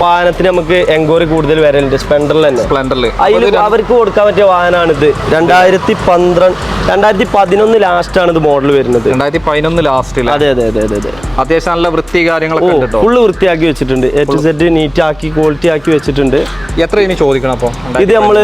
വാഹനത്തിന് നമുക്ക് എൻക്വയറി കൂടുതൽ വരലുണ്ട്. സ്പ്ലെൻഡറിൽ തന്നെ. സ്പ്ലെൻഡറിൽ അതിൽ അവർക്ക് കൊടുക്കാൻ പറ്റിയ വാഹനമാണിത് രണ്ടായിരത്തി പന്ത്രണ്ട് രണ്ടായിരത്തി പതിനൊന്ന് ലാസ്റ്റ് ആണ് ഇത് മോഡൽ വരുന്നത്. രണ്ടായിരത്തി പതിനൊന്ന് ലാസ്റ്റിൽ അതെ അതെ അതെ അതെ അതെ. അത്യാവശ്യം നല്ല വൃത്തി കാര്യങ്ങൾ കാര്യങ്ങളൊക്കെ ഫുള്ള് വൃത്തിയാക്കി വെച്ചിട്ടുണ്ട്. എച്ച് സെറ്റ് നീറ്റ് ആക്കി ക്വാളിറ്റി ആക്കി വെച്ചിട്ടുണ്ട്. എത്ര ഇനി ചോദിക്കണം അപ്പോൾ ഇത് നമ്മൾ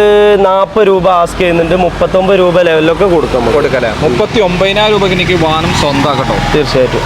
നാൽപ്പത് രൂപ ആസ്ക് ചെയ്യുന്നുണ്ട്. മുപ്പത്തൊമ്പത് രൂപ ലെവലിലൊക്കെ കൊടുക്കാം. കൊടുക്കല്ലേ? മുപ്പത്തി ഒമ്പതിനായിരം രൂപയ്ക്ക് എനിക്ക് വാഹനം സ്വന്തമാക്കട്ടോ തീർച്ചയായിട്ടും.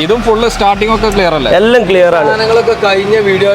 ഇതും ഫുള്ള് സ്റ്റാർട്ടിംഗ് ഒക്കെ ക്ലിയർ അല്ലേ? എല്ലാം ക്ലിയർ ആണ്. സാധനങ്ങളൊക്കെ കഴിഞ്ഞ വീഡിയോ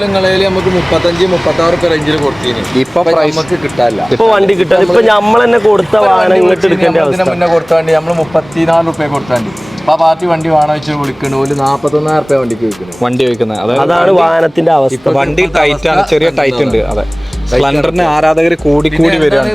നമുക്ക് മുപ്പത്തഞ്ച് മുപ്പത്തി ആറ് റേഞ്ചിൽ കൊടുത്തിന്. ഇപ്പൊ നമുക്ക് കിട്ടാനില്ല. ഇപ്പൊ വണ്ടി കിട്ടാൻ ഇപ്പൊ നമ്മൾ തന്നെ കൊടുത്ത വാഹനം ഇങ്ങോട്ട് എടുക്കേണ്ട അവസ്ഥ. മുന്നേ കൊടുത്താണ്ടി നമ്മൾ മുപ്പത്തിനാല് റുപ്യ കൊടുത്താണ്ടി അപ്പൊ ആ പാർട്ടി വണ്ടി വേണോ വെച്ച് വിളിക്കണു ഒരു നാപ്പത്തൊന്നായിരം റുപ്യ വണ്ടിക്ക് വിൽക്കുന്നത് വണ്ടി വിൽക്കുന്നത്. അതായത് അതാണ് വാഹനത്തിന്റെ അവസ്ഥ. വണ്ടി ടൈറ്റ് ആണ്. ചെറിയ ടൈറ്റ് ഉണ്ട്. അതെ. സ്പ്ലെൻഡറിന് ആരാധകർ കൂടി കൂടി വരികയാണ്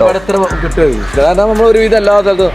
കാരണം നമ്മൾ ഒരുവിധം എല്ലാ സ്ഥലത്തും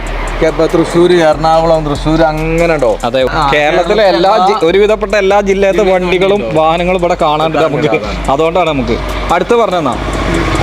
തൃശ്ശൂർ എറണാകുളം തൃശ്ശൂർ അങ്ങനെ ഉണ്ടോ അതെ കേരളത്തിലെ എല്ലാ ഒരുവിധപ്പെട്ട എല്ലാ ജില്ലയിലത്തെ വണ്ടികളും വാഹനങ്ങളും ഇവിടെ കാണാനുണ്ട് നമുക്ക് അതുകൊണ്ടാണ് നമുക്ക്. അടുത്ത് പറഞ്ഞാ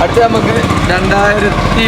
അടുത്ത് നമുക്ക് രണ്ടായിരത്തി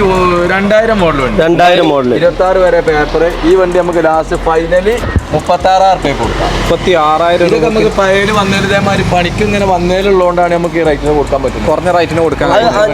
രണ്ടായിരം മോഡൽ വണ്ടി. രണ്ടായിരം മോഡൽ ഇരുപത്തി ആറ് വരെ പേപ്പർ ഈ വണ്ടി നമുക്ക് ലാസ്റ്റ് ഫൈനലി മുപ്പത്തി ആറായിരം റുപ്യ കൊടുക്കാം. മുപ്പത്തി ആറായിരം ഇതൊക്കെ രൂപ നമുക്ക് പയ്യന് വന്നതിതേമാതിരി പണിക്ക് ഇങ്ങനെ വന്നതിലുള്ളതുകൊണ്ടാണ് നമുക്ക് ഈ റേറ്റിന് കൊടുക്കാൻ പറ്റുന്നത്. കുറഞ്ഞ റേറ്റിന് കൊടുക്കാൻ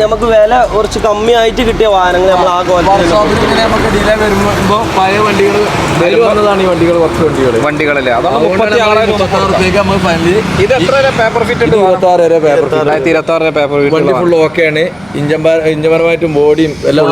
നമുക്ക് വില കുറച്ച് കമ്മിയായിട്ട് കിട്ടിയ വാഹനങ്ങൾ നമ്മൾ ആ വർക്ക്ഷോപ്പിൽ ഇങ്ങനെ നമുക്ക് ഡിലേ വരുമ്പോൾ പഴയ വണ്ടികൾ വില വന്നതാണ് ഈ വണ്ടികൾ കുറച്ച് വണ്ടികൾ. വണ്ടികളല്ലേ? അതാണ് മുപ്പത്തി ആറായിരം മുപ്പത്തി ആറ് റുപ്യക്ക് നമുക്ക് ഫൈനലി ഇത് എത്ര വരെ പേപ്പർ ഫിറ്റ് ഇരുപത്തി ആറ് വരെ പേപ്പർ ഫിറ്റ് ഇരുപത്തി ആറ് പേപ്പർ വണ്ടി ഫിറ്റ് ഫുൾ ഓക്കെയാണ് ഇഞ്ചപരമായിട്ടും ബോഡിയും എല്ലാം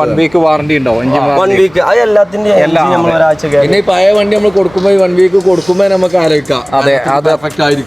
വൺ വീക്ക് വാറണ്ടി ഉണ്ടാവും. വൺ വീക്ക് അത് എല്ലാത്തിന്റെ എല്ലാം നമ്മൾ ഒരാഴ്ച പിന്നെ പഴയ വണ്ടി നമ്മൾ കൊടുക്കുമ്പോൾ വൺ വീക്ക് കൊടുക്കുമ്പോൾ നമുക്ക് ആലോചിക്കാം. അതെ അത് പെർഫെക്റ്റ് ആയിരിക്കും.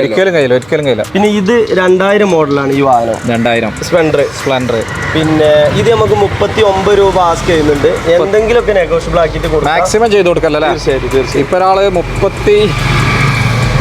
ഒരിക്കലും കയ്യില്ല ഒരിക്കലും പിന്നെ ഇത് രണ്ടായിരം മോഡലാണ് ഈ വാഹനം. രണ്ടായിരം. സ്പ്ലെൻഡർ സ്പ്ലെൻഡർ പിന്നെ ഇത് നമുക്ക് മുപ്പത്തി ഒമ്പത് രൂപ ആസ്ക് ചെയ്യുന്നുണ്ട്. എന്തെങ്കിലുമൊക്കെ നെഗോഷ്യബിൾ ആക്കിയിട്ട് കൊടുക്കാം. മാക്സിമം ചെയ്ത് കൊടുക്കല്ലേ തീർച്ചയായിട്ടും ഇപ്പൊ ഒരാൾ മുപ്പത്തി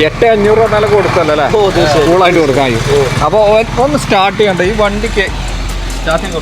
എട്ട് അഞ്ഞൂറ് രൂപ മേലെ കൊടുത്തല്ലേ. കൂളായിട്ട് കൊടുക്കാൻ അപ്പൊ ഒന്ന് സ്റ്റാർട്ട് ചെയ്യണ്ട? ഈ വണ്ടിക്ക് സ്റ്റാർട്ടിങ്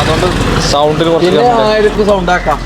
അതുകൊണ്ട് സൗണ്ടിൽ കുറച്ച് സൗണ്ട് ആക്കാം.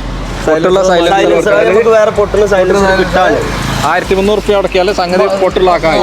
പൊട്ടുള്ള സൈലൻസർ വേറെ പൊട്ടുന്ന സൈലൻസർ കിട്ടാൻ. ആയിരത്തി മുന്നൂറ് റുപ്യ അടക്കിയാൽ സംഗതി പൊട്ടിളാക്കാം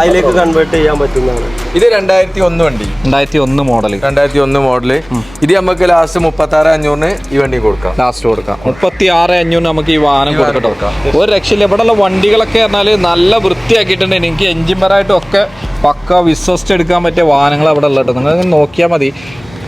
അതിലേക്ക് കൺവേർട്ട് ചെയ്യാൻ പറ്റുന്നതാണ്. ഇത് രണ്ടായിരത്തി ഒന്ന് വണ്ടി. രണ്ടായിരത്തി ഒന്ന് മോഡൽ രണ്ടായിരത്തി ഒന്ന് മോഡൽ ഇത് നമുക്ക് ലാസ്റ്റ് മുപ്പത്തി ആറ് അഞ്ഞൂറിന് ഈ വണ്ടി കൊടുക്കാം. ലാസ്റ്റ് കൊടുക്കാം. മുപ്പത്തി ആറ് അഞ്ഞൂറിന് നമുക്ക് ഈ വാഹനം കൊടുക്കാം ഒരു രക്ഷയില്ല. ഇവിടെയുള്ള വണ്ടികളൊക്കെ പറഞ്ഞാൽ നല്ല വൃത്തിയാക്കിയിട്ടുണ്ട്. എനിക്ക് എഞ്ചിൻ പറായിട്ടും ഒക്കെ പക്ക വിശ്വസിച്ചെടുക്കാൻ പറ്റിയ വാഹനങ്ങൾ അവിടെ ഉള്ളത് നിങ്ങൾ നോക്കിയാൽ മതി.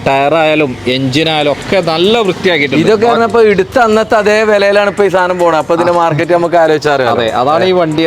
ടയറായാലും എഞ്ചിനായാലും ഒക്കെ നല്ല വൃത്തിയാക്കിയിട്ടുണ്ട്. ഇതൊക്കെ പറഞ്ഞപ്പോ എടുത്ത അന്നത്തെ അതേ വിലയിലാണ് ഇപ്പൊ ഈ സാധനം പോണത്. അപ്പൊ ഇതിന്റെ മാർക്കറ്റ് നമുക്ക് ആലോചിച്ചറിയാം അതെ അതാണ് ഈ വണ്ടി.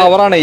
പവറാണ്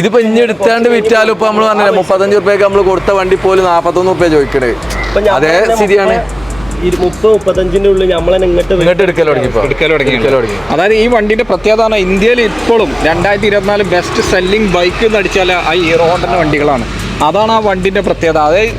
ഇതിപ്പോ ഇനി എടുത്താണ്ട് വിറ്റാലും ഇപ്പൊ നമ്മൾ പറഞ്ഞില്ല മുപ്പത്തഞ്ച് റുപ്യക്ക് നമ്മൾ കൊടുത്ത വണ്ടി പോലും നാപ്പത്തൊന്ന് റുപ്യ ചോദിക്കണേ. അതെ സ്ഥിതിയാണ്. അതായത് ഈ വണ്ടിന്റെ പ്രത്യേകത ഇന്ത്യയിൽ ഇപ്പോഴും രണ്ടായിരത്തി ഇരുപത്തിനാല് ബെസ്റ്റ് സെല്ലിംഗ് ബൈക്ക് എന്ന് അടിച്ചാൽ ആ ഹീറോ ഹോണ്ടന്റെ വണ്ടികളാണ്. അതാണ് ആ വണ്ടിന്റെ പ്രത്യേകത. അതായത്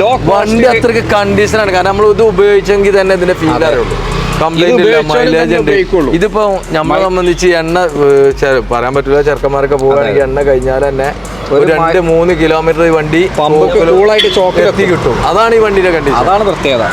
ലോ വണ്ടി അത്രയ്ക്ക് കണ്ടീഷനാണ് കാരണം നമ്മൾ ഇത് ഉപയോഗിച്ചെങ്കിൽ തന്നെ ഇതിന്റെ ഫീൽ അറിയുള്ളൂ. ഇതിപ്പോ നമ്മളെ സംബന്ധിച്ച് എണ്ണ പറയാൻ പറ്റില്ല ചെറുക്കന്മാരൊക്കെ പോവുകയാണെങ്കിൽ എണ്ണ കഴിഞ്ഞാൽ തന്നെ ഒരു രണ്ട് മൂന്ന് കിലോമീറ്റർ ഈ വണ്ടി കൂളായിട്ട് കിട്ടും. അതാണ് ഈ വണ്ടിയുടെ കണ്ടീഷൻ അതാണ് പ്രത്യേകത.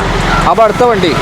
അപ്പൊ അടുത്ത വണ്ടി.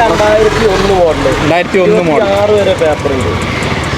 രണ്ടായിരത്തി ഒന്ന് മോഡൽ. രണ്ടായിരത്തി ഒന്ന് മോഡൽ ആറ് വരെ പേപ്പർ ഉണ്ട്.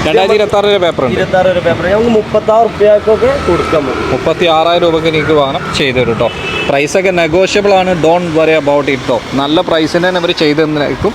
രണ്ടായിരത്തി ഇരുപത്തി ആറ് പേപ്പർ ഉണ്ട്. ഇരുപത്തി ആറ് വരെ പേപ്പർ നമുക്ക് മുപ്പത്തി ആറ് റുപ്യക്കൊക്കെ കൊടുക്കാൻ പറ്റും. മുപ്പത്തി ആറായിരം രൂപക്ക് നിങ്ങൾക്ക് വാഹനം ചെയ്തു തരും കേട്ടോ പ്രൈസൊക്കെ നെഗോഷ്യബിൾ ആണ്. ഡോൺ വറി അബൌട്ട് ഇറ്റ് കേട്ടോ നല്ല പ്രൈസിന് തന്നെ അവർ ചെയ്തു തന്നേക്കും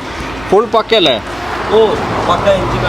ഫുൾ പക്കല്ലേ ഓ പക്ക എഞ്ചിൻ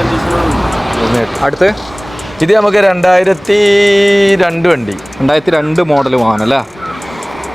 അടുത്ത്? ഇത് നമുക്ക് രണ്ടായിരത്തി രണ്ട് വണ്ടി. രണ്ടായിരത്തി രണ്ട് മോഡൽ വാഹനം അല്ലേ?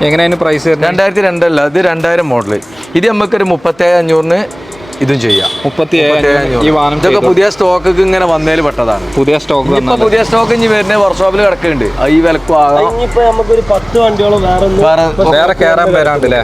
എങ്ങനെയാണ് പ്രൈസ് രണ്ടായിരത്തി രണ്ടല്ല ഇത് രണ്ടായിരം മോഡൽ ഇത് നമുക്കൊരു മുപ്പത്തേഴ് അഞ്ഞൂറിന് ഇതും ചെയ്യാം. മുപ്പത്തി ഈ. വാഹനം ഇതൊക്കെ പുതിയ സ്റ്റോക്ക് ഇങ്ങനെ വന്നതിൽ പെട്ടതാണ്. പുതിയ സ്റ്റോക്ക് ഇപ്പൊ പുതിയ സ്റ്റോക്ക് ഇനി വരുന്ന വർക്ക്ഷോപ്പിൽ കിടക്കുന്നുണ്ട്. ആ ഈ വിലക്കും ആകാം. ഇനിയിപ്പോ നമുക്കൊരു പത്ത് വണ്ടിയോളം വേറെ വേറെ കയറാൻ വരാണ്ടല്ലേ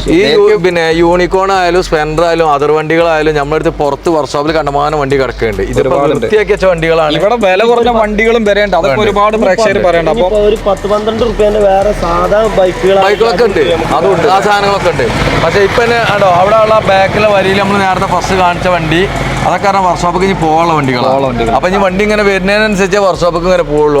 ഈ പിന്നെ യൂണിക്കോൺ ആയാലും സ്പെൻഡർ ആയാലും അതർ വണ്ടികളായാലും നമ്മളടുത്ത് പുറത്ത് വർക്ക്ഷോപ്പിൽ കണ്ടമാനം വണ്ടി കിടക്കുന്നുണ്ട്. ഇതിപ്പോ. വൃത്തിയാക്കി വെച്ച വണ്ടികളാണ്. ഇവിടെ വില കുറഞ്ഞ വണ്ടികളും വരേണ്ട. അതൊക്കെ ഒരുപാട് പ്രേക്ഷകർ പറയണ്ട. അപ്പൊ ഒരു പത്ത് പന്ത്രണ്ട് റുപ്യന്റെ വേറെ സാധാ ബൈക്കുകൾ ബൈക്കുകളൊക്കെ ഉണ്ട്. അതുണ്ട്. ആ സാധനങ്ങളൊക്കെ ഉണ്ട്. പക്ഷെ ഇപ്പൊ തന്നെ അവിടെ ഉള്ള ബാക്കിലെ വരിയിൽ നമ്മൾ നേരത്തെ ഫസ്റ്റ് കാണിച്ച വണ്ടി. അതൊക്കെ കാരണം വർക്ക്ഷോപ്പിൽ ഇനി പോകാനുള്ള വണ്ടികളാണ് വണ്ടികൾ. അപ്പൊ ഇനി വണ്ടി ഇങ്ങനെ വരുന്നതിനനുസരിച്ച് വർക്ക്ഷോപ്പിൽ ഇങ്ങനെ പോകുള്ളൂ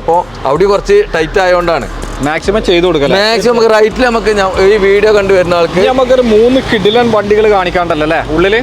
അപ്പോൾ അവിടെ കുറച്ച് ടൈറ്റ് ആയതുകൊണ്ടാണ് മാക്സിമം ചെയ്തു കൊടുക്കുക മാക്സിമം നമുക്ക് റൈറ്റിൽ നമുക്ക് ഈ വീഡിയോ കണ്ടു വരുന്ന ആൾക്ക് നമുക്കൊരു മൂന്ന് കിഡിലൻ വണ്ടികൾ കാണിക്കാണ്ടല്ലോ അല്ലേ? ഉള്ളിൽ?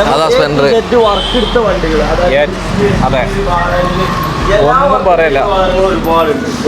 അതാ സ്പെൻഡർ അതെ. ഒന്നും പറയല്ല.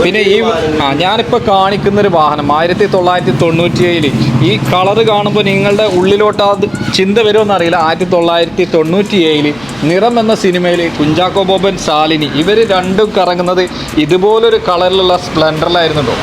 പിന്നെ ഈ ആ ഞാനിപ്പോൾ കാണിക്കുന്ന ഒരു വാഹനം ആയിരത്തി തൊള്ളായിരത്തി തൊണ്ണൂറ്റി ഏഴിൽ ഈ കളർ കാണുമ്പോൾ നിങ്ങളുടെ ഉള്ളിലോട്ട് അത് ചിന്ത വരുമെന്ന് അറിയില്ല ആയിരത്തി തൊള്ളായിരത്തി തൊണ്ണൂറ്റി ഏഴിൽ നിറം എന്ന സിനിമയിൽ കുഞ്ചാക്കോ ബോബൻ സാലിനി ഇവർ രണ്ടും കറങ്ങുന്നത് ഇതുപോലൊരു കളറിലുള്ള സ്പ്ലെൻഡറിലായിരുന്നു കേട്ടോ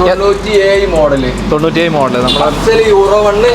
തൊണ്ണൂറ്റി ഏഴ് മോഡൽ. തൊണ്ണൂറ്റി ഏഴ് മോഡൽ നമ്മൾ യൂറോ വണ്ണ്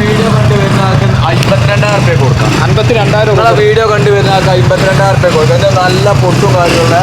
വീഡിയോ കണ്ടു വരുന്ന ആൾക്ക് അമ്പത്തിരണ്ടായിരം റുപ്യ കൊടുക്കാം. അമ്പത്തിരണ്ടായിരം നിങ്ങളെ വീഡിയോ കണ്ടു വരുന്ന ആൾക്ക് അമ്പത്തിരണ്ടായിരം റുപ്യ കൊടുക്കാം. അതിന്റെ നല്ല പൊട്ടും കാര്യമുള്ള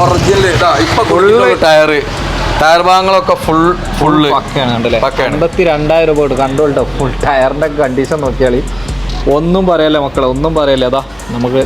ഒറിജിനൽ ഇതാ ഇപ്പൊ ഫുള്ള് ടയർ ടയർ ഭാഗങ്ങളൊക്കെ ഫുൾ ഫുള്ള് അമ്പത്തിരണ്ടായിരം രണ്ടായിരം രൂപ കൊടുക്കും കണ്ടോട്ടോ ഫുൾ ടയറിന്റെ കണ്ടീഷൻ നോക്കിയാൽ ഒന്നും പറയല്ലേ മക്കളെ ഒന്നും പറയല്ലേ? അതാ നമുക്ക്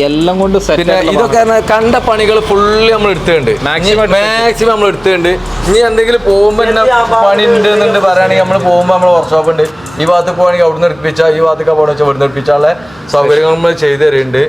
എല്ലാം കൊണ്ട് പിന്നെ സെറ്റ് ഇതൊക്കെ കണ്ട പണികൾ ഫുള്ള് നമ്മൾ എടുത്തുണ്ട് മാക്സിമം മാക്സിമം നമ്മൾ എടുത്തുണ്ട് ഇനി എന്തെങ്കിലും പോകുമ്പോൾ എന്നാ പണി ഉണ്ട് എന്നുണ്ട് പറയുകയാണെങ്കിൽ നമ്മൾ പോകുമ്പോൾ നമ്മൾ വർക്ക്ഷോപ്പ് ഉണ്ട്. ഈ ഭാഗത്ത് പോകണമെങ്കിൽ അവിടുന്ന് എടുപ്പിച്ചാൽ ഈ ഭാഗത്തേക്ക് അവിടെ വെച്ചാൽ ഇവിടുന്ന് എടുപ്പിച്ചാലുള്ള സൗകര്യങ്ങൾ നമ്മൾ ചെയ്തു തരുന്നുണ്ട്.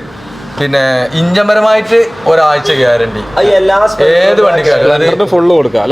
പിന്നെ ഇഞ്ചമരമായിട്ട് ഒരാഴ്ച ഗ്യാരണ്ടി. ഏത് സ്പ്ലെൻഡറിന് ഫുള്ള് കൊടുക്കാം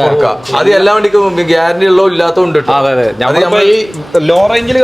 അത് എല്ലാ വണ്ടിക്കും ഗ്യാരണ്ടി ഉള്ളോ ഇല്ലാത്തതുകൊണ്ട് ഉണ്ട് അതെ അതെ. അത് ഈ ലോ റേഞ്ചിൽ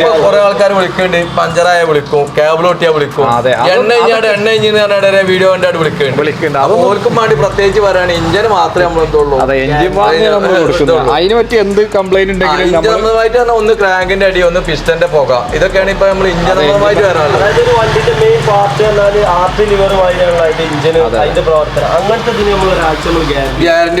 കുറെ ആൾക്കാർ വിളിക്കുന്നുണ്ട്. പഞ്ചറായ വിളിക്കും കേബിൾ ഒട്ടിയാ വിളിക്കും. അതെ. എണ്ണ കഴിഞ്ഞാട് എണ്ണ കഴിഞ്ഞ് പറഞ്ഞാൽ വീഡിയോ കണ്ടായിട്ട് വിളിക്കുന്നുണ്ട്. വിളിക്കുന്നുണ്ട്. അപ്പൊ ഓർക്കും വേണ്ടി പ്രത്യേകിച്ച് പറയാണ് ഇഞ്ചിന് മാത്രമേ നമ്മൾ എന്തുള്ളൂ അതെ എഞ്ചിൻ വാങ്ങി നമ്മൾ കൊടുക്കുന്നത് അതിന് പറ്റി എന്ത് കംപ്ലൈന്റ് ഉണ്ടെങ്കിലും ഒന്ന് ക്രാങ്കിന്റെ അടി ഒന്ന് പിസ്റ്റന്റെ പുക. ഇതൊക്കെയാണ് ഇപ്പൊ നമ്മൾ ഇഞ്ചൻ സംബന്ധമായിട്ട് വരാനുള്ളത് അതായത് വണ്ടിന്റെ മെയിൻ പാർട്ട് പറഞ്ഞാൽ ആർട്ട് ലിവർ അതിന്റെ ഇഞ്ചിന് അതിന്റെ പ്രവർത്തനം. അങ്ങനത്തെ ഇതിന് നമ്മൾ ഒരാഴ്ച നമ്മൾ ഗ്യാരണ്ടി ഗ്യാരണ്ടി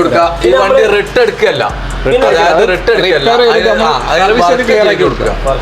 കൊടുക്കുക. ഈ വണ്ടി റിട്ട് എടുക്കല്ല വാഹനാണ്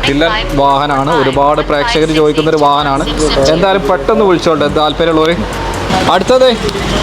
ചില്ലർ വാഹനമാണ്. ഒരുപാട് പ്രേക്ഷകർ ചോദിക്കുന്ന ഒരു വാഹനമാണ്. എന്തായാലും പെട്ടെന്ന് വിളിച്ചോട്ടെ. താല്പര്യമുള്ളവർ അടുത്തത്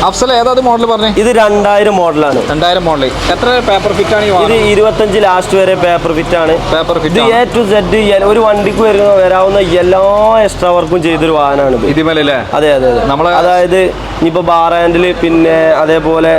അഫ്സൽ ഏതാത് മോഡൽ പറഞ്ഞേ? ഇത് രണ്ടായിരം മോഡലാണ് രണ്ടായിരം മോഡൽ എത്ര പേപ്പർ ഫിറ്റ് ആണ് ഇത് ഇരുപത്തഞ്ച് ലാസ്റ്റ് വരെ പേപ്പർ ഫിറ്റ് ആണ്. Paper fit A to Z ഒരു വണ്ടിക്ക് വരുന്ന വരാവുന്ന എല്ലാ എക്സ്ട്രാ വർക്കും ചെയ്തൊരു വാഹനമാണ് ഇത്. ഇതിമേലല്ലേ? അതെ അതെ അതെ. നമ്മളെ- അതായത് ഇനിയിപ്പോ ബാർ ഹാൻഡിൽ പിന്നെ അതേപോലെ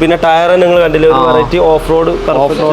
പിന്നെ ടയർ നിങ്ങൾ കണ്ടില്ലേ? ഒരു. വെറൈറ്റി ഓഫ് റോഡ്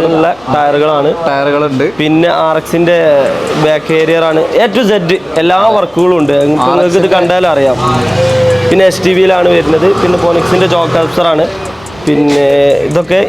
ഉള്ള ടയറുകളാണ് ടയറുകളുണ്ട് പിന്നെ ആർ എക്സിന്റെ ബാക്ക് ഏരിയർ ആണ്. എ ടു സെഡ് എല്ലാ വർക്കുകളും ഉണ്ട്. നിങ്ങൾക്ക് ഇത് കണ്ടാലും? അറിയാം. പിന്നെ എസ് ടി വിയിലാണ് വരുന്നത്. പിന്നെ ജോക്ക് അബ്സർ ആണ്. പിന്നെ ഇതൊക്കെ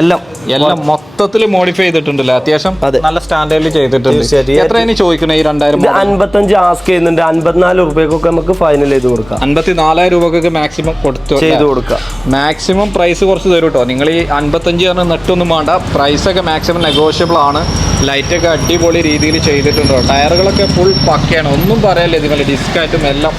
എല്ലാം എല്ലാം മൊത്തത്തിൽ മോഡിഫൈ ചെയ്തിട്ടുണ്ടല്ലോ? അത്യാവശ്യം അതെ. നല്ല സ്റ്റാൻഡേർഡിൽ ചെയ്തിട്ടുണ്ട്. എത്രയാണ് ചോദിക്കണേ ഈ രണ്ടായിരം അൻപത്തഞ്ച് ആസ്ക് ചെയ്യുന്നുണ്ട്. അൻപത്തിനാല് രൂപയ്ക്കൊക്കെ നമുക്ക് ഫൈനൽ ചെയ്ത് കൊടുക്കാം. അൻപത്തിനാലായിരം രൂപക്കൊക്കെ മാക്സിമം കൊടുത്തു ചെയ്ത് കൊടുക്കാം. മാക്സിമം പ്രൈസ് കുറച്ച് തരും കേട്ടോ. നിങ്ങൾ ഈ അൻപത്തഞ്ച് പറഞ്ഞ നെട്ടൊന്നും വേണ്ട. പ്രൈസൊക്കെ മാക്സിമം നെഗോഷ്യബിൾ ആണ്. ലൈറ്റൊക്കെ അടിപൊളി രീതിയിൽ ചെയ്തിട്ടുണ്ട് ടയറുകളൊക്കെ ഫുൾ പക്കയാണ്. ഒന്നും പറയാനില്ല ഡിസ്ക് ഡിസ്കായിട്ടും എല്ലാം.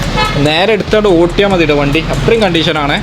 നേരെ എടുത്തോണ്ട് ഓട്ടിയാൽ മതി വണ്ടി. അത്രയും കണ്ടീഷനാണ്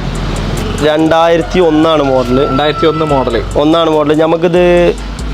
രണ്ടായിരത്തി ഒന്നാണ് മോഡൽ രണ്ടായിരത്തി ഒന്ന് മോഡൽ ഒന്നാണ് മോഡൽ നമുക്കിത്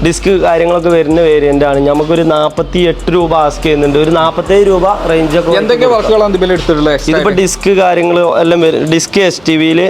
ഡിസ്ക് കാര്യങ്ങളൊക്കെ വരുന്ന വേരിയന്റ് ആണ്. നമുക്കൊരു നാൽപ്പത്തി എട്ട് രൂപ ആസ്ക് ചെയ്യുന്നുണ്ട്. ഒരു നാൽപ്പത്തേഴ് രൂപ റേഞ്ച് ഒക്കെ എന്തൊക്കെ വർക്കുകളാണ് ഇതിൽ എടുത്തിട്ടുള്ളത്? ഇതിപ്പോ ഡിസ്ക് കാര്യങ്ങൾ എല്ലാം വരും. ഡിസ്ക് എസ് ടി വിയിൽ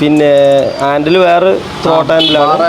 പിന്നെ ഹാൻഡിൽ വേറെ ഷോർട്ട് ഹാൻഡിലാണ്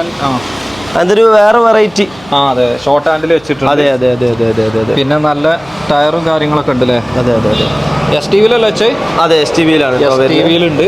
അതൊരു വേറെ വെറൈറ്റി ആ അതെ. ഷോർട്ട് ഹാൻഡിൽ വെച്ചിട്ടുണ്ട്. അതെ അതെ അതെ അതെ അതെ അതെ പിന്നെ നല്ല ടയറും കാര്യങ്ങളൊക്കെ ഉണ്ട് അല്ലേ അതെ അതെ. അതെ എസ് ടി വിയിലല്ലേ വെച്ചേ? അതെ എസ് ടി വിയിലാണ് എസ് ടി വിയിലുണ്ട്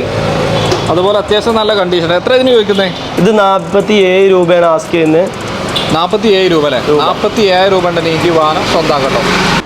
അതുപോലെ അത്യാവശ്യം നല്ല കണ്ടീഷൻ എത്ര ഇതിന് ചോദിക്കുന്നത് ഇത് നാൽപ്പത്തി ഏഴ് രൂപയാണ് ആസ്ക് ചെയ്യുന്നത് നാൽപ്പത്തി ഏഴ് രൂപ അല്ലേ? നാൽപ്പത്തി ഏഴ് രൂപ ഉണ്ട് എനിക്ക് വാഹനം സ്വന്തമാക്കട്ടോ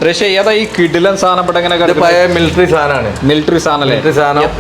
റഷ്യ ഏതാ ഈ കിഡിലൻ സാധനം പെട്ടെ എങ്ങനെ പഴയ മിലിറ്ററി സാധനമാണ്. മിലിറ്ററി സാധനം അല്ലേ? മിലിറ്ററി സാധനം.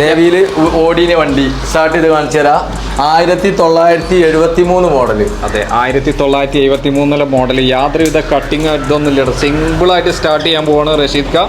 നേവിയിൽ ഓടിന് വണ്ടി. സ്റ്റാർട്ട് ചെയ്ത് കാണിച്ചു തരാം. ആയിരത്തി തൊള്ളായിരത്തി എഴുപത്തി മൂന്ന് മോഡൽ അതെ ആയിരത്തി തൊള്ളായിരത്തി എഴുപത്തി മൂന്നിലെ മോഡൽ യാതൊരുവിധ കട്ടിങ് ഇതൊന്നും ഇല്ല സിമ്പിൾ ആയിട്ട് സ്റ്റാർട്ട് ചെയ്യാൻ പോവാണ് റഷീദ് ഖാ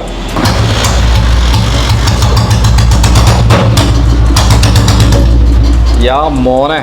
യാ മോനെ.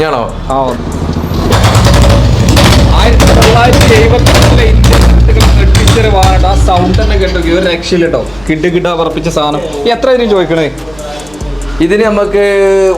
ഞാണോ ആ ആയിരത്തി തൊള്ളായിരത്തി എഴുപത്തി മൂന്നിലെ ഇന്ത്യൻ വാഹനം ആ സൗണ്ട് തന്നെ കേട്ടോ. ഒരു രക്ഷയില്ല കേട്ടോ കിഡ് പറപ്പിച്ച സാധനം. എത്ര ഇതിന് ചോദിക്കണേ? ഇതിന് നമുക്ക്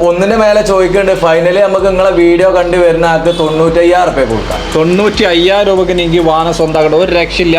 ഒന്നിന്റെ മേലെ ചോദിക്കണ്ട്. ഫൈനലി നമുക്ക് നിങ്ങളെ വീഡിയോ കണ്ടു വരുന്ന ആൾക്ക് തൊണ്ണൂറ്റി അയ്യായിരം റുപ്യ കൊടുക്കാം. തൊണ്ണൂറ്റി അയ്യായിരം രൂപക്ക് എനിക്ക് വാഹനം സ്വന്തമാക്കട്ടെ ഒരു രക്ഷയില്ല.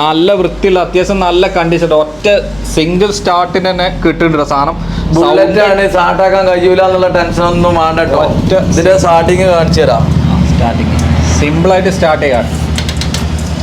നല്ല വൃത്തിയുള്ള അത്യാവശ്യം നല്ല കണ്ടീഷൻ ഒറ്റ സിംഗിൾ സ്റ്റാർട്ടിന് തന്നെ കിട്ടുന്നുണ്ട് സാധനം. ബുള്ളറ്റ് ആണ് സ്റ്റാർട്ടാക്കാൻ കഴിയൂല എന്നുള്ള ടെൻഷൻ ഒന്നും വേണ്ട കേട്ടോ ഇതിന്റെ സ്റ്റാർട്ടിങ് കാണിച്ചു തരാം. സ്റ്റാർട്ടിങ് സിമ്പിളായിട്ട് സ്റ്റാർട്ട് ചെയ്യാം.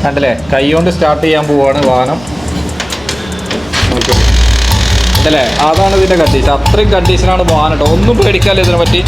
കണ്ടല്ലേ? കൈ കൊണ്ട് സ്റ്റാർട്ട് ചെയ്യാൻ പോവാണ് വാഹനം. അല്ലേ അതാണ് ഇതിന്റെ കണ്ടീഷൻ അത്രയും കണ്ടീഷനാണ് വാഹനം കേട്ടോ ഒന്നും പേടിക്കാല്ലേ ഇതിനെ പറ്റി.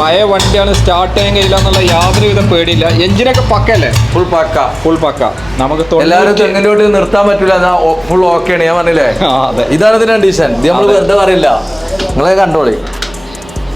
പഴയ വണ്ടിയാണ് സ്റ്റാർട്ട് ചെയ്യാൻ കഴിയില്ല എന്നുള്ള യാതൊരുവിധ പേടിയില്ല. എഞ്ചിനൊക്കെ പക്കല്ലേ ഫുൾ പക്ക. ഫുൾ പക്ക. നമുക്ക് എല്ലാവരും തെങ്ങിലോട്ട് നിർത്താൻ പറ്റൂല എന്നാ ഫുൾ ഓക്കെ ആണ്. ഞാൻ പറഞ്ഞില്ലേ? ഇതാണ് ഇതിന്റെ കണ്ടീഷൻ ഇത് നമ്മൾ വെറുതെ പറയില്ല. നിങ്ങളെ കണ്ടോളി.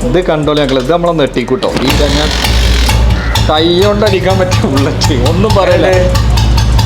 ഇത് കണ്ടോളി ഞങ്ങൾ ഇത് നമ്മളെ നെട്ടിക്കൂട്ടോ ഈ തെങ്ങ കൈ കൊണ്ടടിക്കാൻ അടിക്കാൻ ബുള്ളറ്റ് ഒന്നും പറയല്ലേ.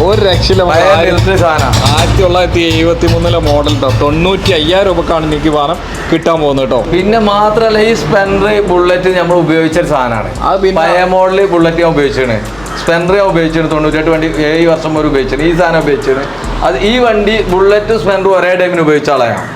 ഒരു രക്ഷയില്ല ആയിരത്തി തൊള്ളായിരത്തി എഴുപത്തി മൂന്നിലെ മോഡൽ കേട്ടോ തൊണ്ണൂറ്റി അയ്യായിരം രൂപക്കാണ് എനിക്ക് വാഹനം കിട്ടാൻ പോകുന്നത് കേട്ടോ. പിന്നെ മാത്രല്ല ഈ സ്പെൻഡർ ബുള്ളറ്റ് നമ്മൾ ഉപയോഗിച്ച ഒരു സാധനമാണ്. അത് പഴയ മോഡൽ ബുള്ളറ്റ് ഞാൻ ഉപയോഗിച്ചാണ് സ്പെൻഡർ ഞാൻ ഉപയോഗിച്ചിരുന്നു തൊണ്ണൂറ്റെട്ട് വണ്ടി ഏഴ് വർഷം വരെ ഉപയോഗിച്ചത് ഈ സാധനം ഉപയോഗിച്ചത് അത് ഈ വണ്ടി ബുള്ളറ്റ് സ്പെൻഡർ ഒരേ ടൈമിന് ഉപയോഗിച്ച ആളെയാണ്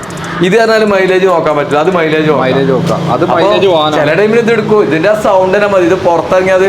ഇത് പറഞ്ഞാൽ മൈലേജ് നോക്കാൻ പറ്റില്ല. അത് മൈലേജ് മൈലേജ് നോക്കാം. അത് മൈലേജ് ചില ടൈമിൽ ഇത് എടുക്കും. ഇതിന്റെ സൗണ്ട് തന്നെ മതി. ഇത് പുറത്തിറങ്ങിയത്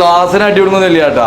ഗ്ലാസ്സിന് അടി കൊടുക്കുന്നില്ല അതെ.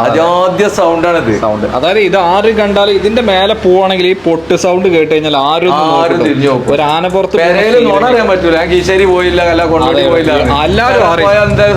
അജാദ്യ സൗണ്ടാണ് ഇത് സൗണ്ട് അതായത് ഇത് ആര് കണ്ടാലും ഇതിന്റെ മേലെ പോവാണെങ്കിൽ ഈ പൊട്ട് സൗണ്ട് കേട്ട് കഴിഞ്ഞാൽ ആരും ആരും തിരിഞ്ഞു നോക്കും. ഒരു ആന പുറത്ത് അറിയാൻ പറ്റൂല. കീശേരി പോയില്ല അല്ല കൊണ്ടോടി പോയില്ല. എല്ലാവരും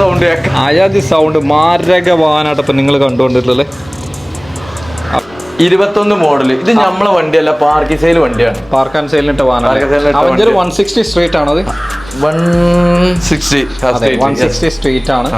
സൗണ്ട് സൗണ്ട് മാരക വാഹനമായിട്ട് ഇപ്പൊ നിങ്ങൾ കണ്ടുകൊണ്ടിട്ടില്ലേ ഇരുപത്തൊന്ന് മോഡൽ ഇത് നമ്മളെ വണ്ടിയല്ല പാർക്ക് സെയിൽ വണ്ടിയാണ്. പാർക്ക് ആൻഡ് സെയിലിട്ട അവഞ്ചർ വണ്ടി. വൺ സിക്സ്റ്റി സ്ട്രീറ്റ് ആണത്. One sixty one sixty street ആണ്.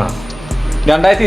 രണ്ടായിരത്തി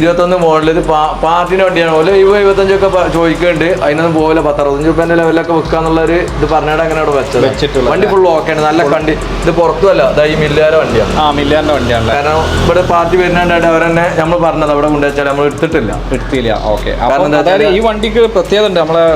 ഇരുപത്തൊന്ന് മോഡൽ ഇത് പാർട്ടിന് വണ്ടിയാണ്. പോലെ ഇരുപത് ഇരുപത്തഞ്ചൊക്കെ ചോദിക്കുന്നുണ്ട് അതിനൊന്നും പോലെ പത്തറുപത്തഞ്ച് റുപ്യന്റെ ലെവലൊക്കെ വെക്കാന്നുള്ള ഒരു ഇത് പറഞ്ഞിട്ട് അങ്ങനെ അവിടെ വെച്ചത്. വണ്ടി ഫുൾ ആണ്. നല്ല കണ്ടി ഇത് പുറത്തുമല്ല ഇതാ ഈ മില്ലുകാരെ വണ്ടിയാണ്. ആ മില്ലുകാരുടെ വണ്ടിയാണ് കാരണം ഇവിടെ പാർട്ടി വരുന്നുണ്ടായിട്ട് അവരെന്നെ നമ്മൾ പറഞ്ഞത്. അവിടെ കൊണ്ടുവച്ചാൽ നമ്മൾ എടുത്തിട്ടില്ല. എടുത്തില്ല. ഓക്കെ. അതായത് ഈ വണ്ടിക്ക് പ്രത്യേകത ഉണ്ട്. നമ്മളെ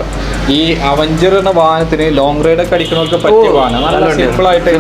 ഈ അവഞ്ചർ എന്ന വാഹനത്തിന് ലോങ് റൈഡ് ഒക്കെ അടിക്കുന്നവർക്ക് പറ്റിയ വാഹനം. നല്ല സിമ്പിൾ ആയിട്ട്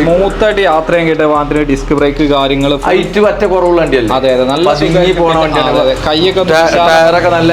സ്മൂത്ത് ആയിട്ട് യാത്ര ചെയ്യാൻ കിട്ടിയ വാഹനത്തിന് ഡിസ്ക് ബ്രേക്ക് കാര്യങ്ങൾ ഹൈറ്റ് പറ്റ കുറവുള്ള വണ്ടിയല്ലേ? അതെ അതെ. നല്ല പതുങ്ങി പോണ വണ്ടിയാണ് അതെ, അതെ. കൈയൊക്കെ ടയറൊക്കെ നല്ല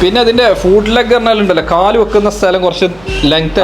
പിന്നെ അതിന്റെ ഫുഡ് ലെഗ് പറഞ്ഞാലുണ്ടല്ലോ കാൽ വെക്കുന്ന സ്ഥലം കുറച്ച് ലെങ്ത്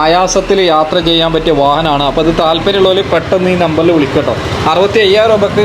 ആയാസത്തിൽ യാത്ര ചെയ്യാൻ പറ്റിയ വാഹനമാണ്. അപ്പൊ അത് താല്പര്യമുള്ളവർ പെട്ടെന്ന് ഈ നമ്പറിൽ വിളിക്കട്ടോ അറുപത്തി അയ്യായിരം രൂപക്ക്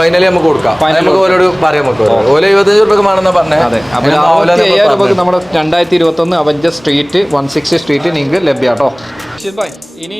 ഫൈനലി നമുക്ക് കൊടുക്കാം. നമുക്ക് ഓരോട് പറയാം നമുക്ക് ഓല ഇരുപത്തഞ്ച് റുപ്യ ആണെന്ന് പറഞ്ഞേ. അതെ. അപ്പൊ അറുപത്തി അയ്യായിരം നമ്മുടെ രണ്ടായിരത്തി ഇരുപത്തി ഒന്ന് Avenger street one sixty street നിങ്ങൾക്ക് ലഭ്യാട്ടോ ഇനി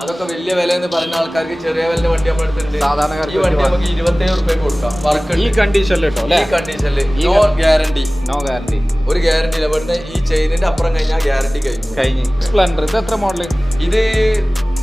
അതൊക്കെ വലിയ വില എന്ന് പറയുന്ന ആൾക്കാർക്ക് ചെറിയ വില വണ്ടി നമ്മൾ എടുത്തിട്ടുണ്ട് സാധാരണക്കാർക്ക് ഈ വണ്ടി നമുക്ക് ഇരുപത്തേഴ് റുപ്യ കൊടുക്കാം. വർക്ക് ഈ കണ്ടീഷനിൽ കേട്ടോ ഈ കണ്ടീഷനിൽ നോ ഗ്യാരണ്ടി നോ ഗ്യാരണ്ടി ഒരു ഗ്യാരണ്ടി ഇല്ല. ഇവിടുന്ന് ഈ ചെയിനിന്റെ അപ്പുറം കഴിഞ്ഞാൽ ഗ്യാരണ്ടി കഴിഞ്ഞു. കഴിഞ്ഞു. സ്പ്ലെൻഡർ ഇത് എത്ര മോഡൽ ഇത്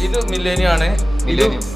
ഇത് മില്ലേനിയാണ്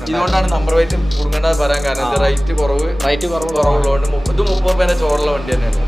ഇതുകൊണ്ടാണ് നമ്പർ വൈറ്റ് കുടുങ്ങേണ്ടത് പറയാൻ കാരണം. റേറ്റ് കുറവ്. റേറ്റ് കുറവ്. കുറവുള്ളതുകൊണ്ട് ഇത് മുപ്പത് പേരെ ചോറുള്ള വണ്ടി തന്നെയാണ്.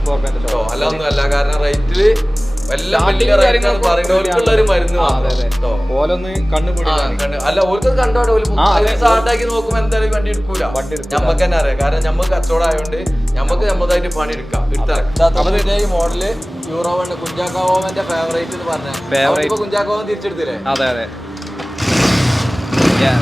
അല്ല ഒന്നും അല്ല. കാരണം റേറ്റിൽ. ഓലൊന്ന് കണ്ട്. അല്ല ഓർക്ക് കണ്ടോടെ ആ, അതെ. സ്റ്റാർട്ടാക്കി നോക്കുമ്പോ എന്തായാലും വണ്ടി എടുക്കൂല. വണ്ടി എടുക്കൂല. ഞമ്മക്ക് തന്നെ അറിയാം. കാരണം ഞമ്മക്ക് കച്ചവടം ആയതുകൊണ്ട് ഞമ്മക്ക് നമ്മതായിട്ട് പണി എടുക്കാം. എടുത്തിറക്കാം. ഈ മോഡൽ യൂറോ വണ്ട് കുഞ്ചാക്കോവന്റെ ഫേവറേറ്റ് എന്ന് പറഞ്ഞ. കുഞ്ചാക്കോവൻ തിരിച്ചെടുത്തില്ലേ? അതെ അതെ. Yes.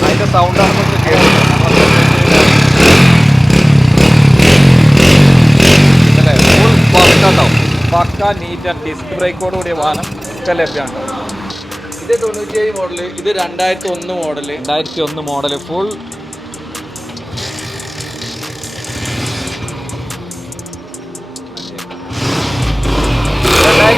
അതിന്റെ സൗണ്ട് ആണ് നമുക്ക് പക്ക നീറ്റ് ആൻഡ് ഡിസ്ക് ബ്രേക്കോട് കൂടിയ വാഹനം ലഭ്യമാണ് ഇത് തൊണ്ണൂറ്റിയേഴ് മോഡൽ ഇത് രണ്ടായിരത്തി ഒന്ന് മോഡൽ രണ്ടായിരത്തി ഒന്ന് model full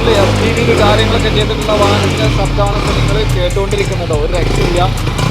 full F T വിയിൽ കാര്യങ്ങളൊക്കെ ചെയ്തിട്ടുള്ള വാഹനത്തിന്റെ ശബ്ദമാണ് ഇപ്പോൾ നിങ്ങൾ കേട്ടുകൊണ്ടിരിക്കുന്നത്. ഒരു രക്ഷയില്ല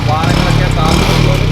വാഹനങ്ങളൊക്കെ താങ്ങുന്നതുപോലെ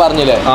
പറഞ്ഞില്ലേ? ആ.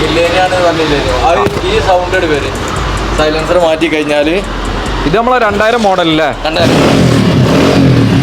മില്ലേനിയാണ് പറഞ്ഞില്ലേ? അത് ഈ സൗണ്ട് പേര്. സൈലൻസർ മാറ്റി കഴിഞ്ഞാൽ ഇത് നമ്മളെ രണ്ടായിരം മോഡൽ അല്ലേ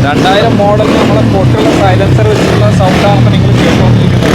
രണ്ടായിരം. മോഡൽ നമ്മളെ പൊട്ടുള്ള സൈലൻസർ വെച്ചിട്ടുള്ള സൗണ്ടാണ് ഇപ്പോൾ നിങ്ങൾ കേട്ടുകൊണ്ടിരിക്കുന്നത്.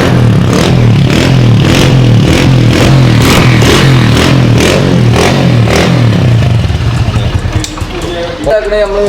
നമ്മൾ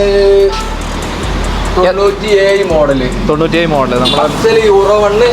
തൊണ്ണൂറ്റി ഏഴ് മോഡൽ. തൊണ്ണൂറ്റിയേഴ് മോഡൽ നമ്മളെ അസൽ യൂറോ വണ്ണ്.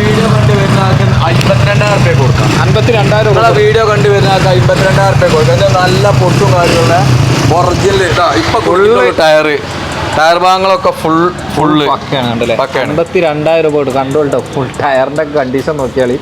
വീഡിയോ കണ്ടു വരുന്ന ആൾക്ക് അമ്പത്തിരണ്ടായിരം റുപ്യ കൊടുക്കാം. രണ്ടായിരം വീഡിയോ കണ്ടു വരുന്ന ആൾക്ക് അമ്പത്തിരണ്ടായിരം റുപ്യ കൊടുക്കാം. നല്ല പൊട്ടും കാര്യമുള്ള ഒറിജിനൽ ഇപ്പൊ ഫുള്ള് ടയറ്. ടയർ ഭാഗങ്ങളൊക്കെ ഫുൾ ഫുള്ള് പക്കയാണ് കണ്ടല്ലേ? പക്കയാണ്. അൻപത്തി രണ്ടായിരം രൂപ കൊടുക്കും കണ്ടോട്ടോ ഫുൾ ടയറിന്റെ കണ്ടീഷൻ നോക്കിയാൽ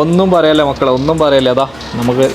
ഒന്നും പറയല്ലേ മക്കളെ ഒന്നും പറയല്ലേ അതാ നമുക്ക്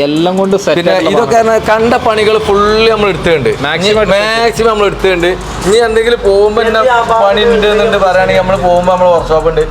എല്ലാം കൊണ്ട് പിന്നെ സെറ്റ് ഇതൊക്കെ കണ്ട പണികൾ ഫുള്ള് നമ്മൾ എടുത്തുണ്ട് മാക്സിമം മാക്സിമം നമ്മൾ എടുത്തുണ്ട് ഇനി എന്തെങ്കിലും പോകുമ്പോ തന്നെ പണി ഉണ്ട്? എന്നുണ്ട് പറയുകയാണെങ്കിൽ നമ്മൾ പോകുമ്പോ നമ്മൾ വർക്ക്ഷോപ്പ് ഉണ്ട്.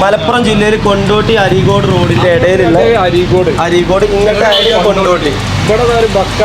മലപ്പുറം ജില്ലയിൽ കൊണ്ടോട്ടി അരീകോട് റോഡിന്റെ ഇടയിലുള്ള അരീകോട്. അരീകോട് ഇങ്ങനത്തെ കൊണ്ടോട്ടി. ഇവിടെ ബക്ക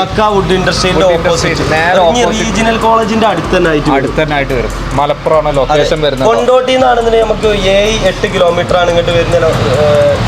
പക്ക വുഡ് ഇൻഡസ്ട്രീന്റെ ഓപ്പോസിറ്റ് റീജിയണൽ കോളേജിന്റെ അടുത്ത് തന്നെ ആയിട്ട്. അടുത്ത് തന്നെ ആയിട്ട് വരും. മലപ്പുറമാണ് ലൊക്കേഷൻ വരുന്നത്. കൊണ്ടോട്ടി എന്നാണെന്നുണ്ടെങ്കിൽ നമുക്ക് ഏഴ് എട്ട് കിലോമീറ്റർ ആണ് ഇങ്ങോട്ട് വരുന്ന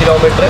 കിലോമീറ്റർ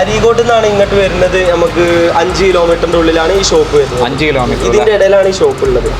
അരീകോട്ട് നിന്നാണ് ഇങ്ങോട്ട് വരുന്നത് നമുക്ക് അഞ്ച് കിലോമീറ്ററിന്റെ ഉള്ളിലാണ് ഈ ഷോപ്പ് വരുന്നത്. അഞ്ച് കിലോമീറ്റർ ഇതിന്റെ ഇടയിലാണ് ഈ ഷോപ്പ് ഉള്ളത്.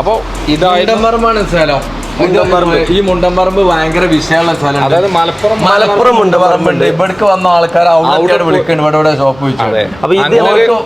അപ്പോൾ മുണ്ടമ്പറമ്പാണ് സ്ഥലം. മുണ്ടമ്പറമ്പ്. ഈ മുണ്ടമ്പറമ്പ് ഭയങ്കര വിഷയമുള്ള സ്ഥലം അതായത് മലപ്പുറം മലപ്പുറം മുണ്ടമ്പറമ്പുണ്ട് ഇവിടേക്ക് വന്ന ആൾക്കാർ അവിടെ വിളിക്കുന്നുണ്ട് ഇവിടെ ഇവിടെ ഷോപ്പ് വെച്ചു. അപ്പൊ ഇത്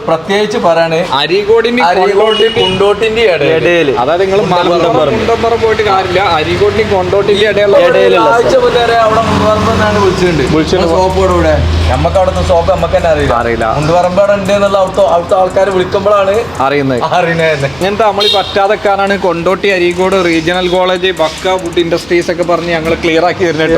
പ്രത്യേകിച്ച് പറയാണ് അരീകോടിന് അരീകോട്ട് കുണ്ടോട്ടിന്റെ ഇടയിൽ അതായത് നിങ്ങൾ മലപ്പുറം മുണ്ടമ്പറം പോയിട്ട് കാര്യമില്ല. അരീകോട്ടിനും കൊണ്ടോട്ടിന്റെ ഇടയിലുള്ള ഇടയിലുള്ള മുന്നേ അവിടെ മുണ്ടുപറമ്പെന്നാണ് വിളിച്ചിട്ടുണ്ട്. വിളിച്ചിട്ടുണ്ട്. ഷോപ്പോട് കൂടെ നമുക്ക് അവിടുത്തെ ഷോപ്പ് നമുക്ക് തന്നെ അറിയില്ല. അറിയില്ല. മുണ്ടമ്പറമ്പ് അവിടെ ഉണ്ട് എന്നുള്ള അവിടുത്തെ അവിടുത്തെ ആൾക്കാർ വിളിക്കുമ്പോഴാണ് അറിയുന്നത്. അറിയുന്നത്. ഇങ്ങനത്തെ നമ്മൾ പറ്റാതെക്കാരാണ് Kondotty Areekode regional college Bakka wood industries ഒക്കെ പറഞ്ഞ് ഞങ്ങൾ ക്ലിയർ ആക്കി തരുന്നത്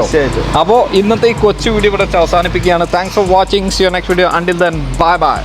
അപ്പോൾ ഇന്നത്തെ ഈ കൊച്ചു വീഡിയോ ഇവിടെ അവസാനിപ്പിക്കുകയാണ്. Thanks for watching see you next video until then bye bye